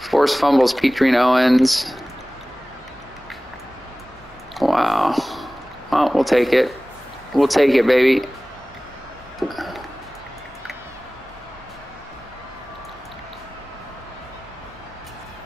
Forced fumbles, Pitre and Owens. Well, we'll take it. We'll take it, baby.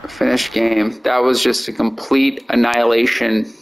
Finished game. That was just a complete annihilation.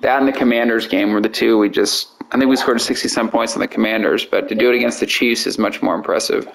That and the Commanders game were the two we just. I think we scored 67 points on the Commanders, but to do it against the Chiefs is much more impressive.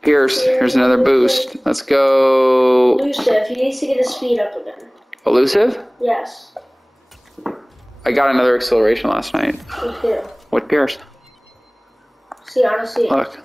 Pierce, here's another boost. Let's go. Elusive. He needs to get his speed up again. Elusive? Yes. I got another acceleration last night. Me too. What Pierce? See, honestly. Look.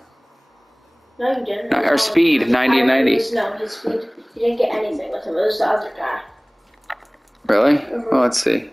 No, you didn't. Uh, our speed, 90 and 90. No, his speed. You didn't get anything with him. It was the other guy. Really? Well, let's see.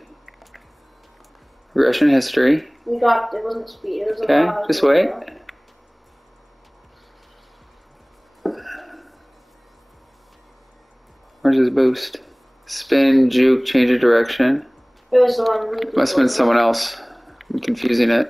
Regression history. We got. It wasn't speed. It was a Okay, just wait. Where's his boost? Spin, juke, change of direction. It was the one. we- Must have been someone else. I'm confusing it.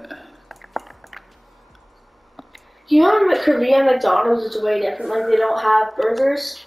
Do you know, in Korea, McDonald's is way different. Like they don't have burgers.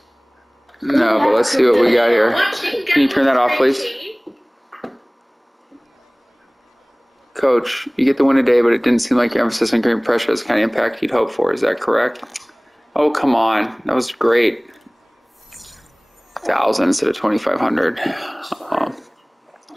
No, but let's see what we got here. Can you turn that off, please? Coach, you get the win today, but it didn't seem like your emphasis on creating pressure has the kind of impact you'd hope for. Is that correct? Oh, come on. That was great. Thousand instead of twenty five hundred. Um,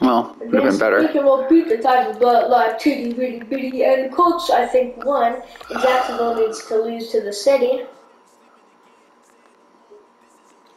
well, would have been better. Speaking will beat the Titans, but like titty bitty bitty, and Colts I think won. Jacksonville needs to lose to the city.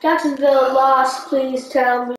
Jacksonville lost. Please tell me.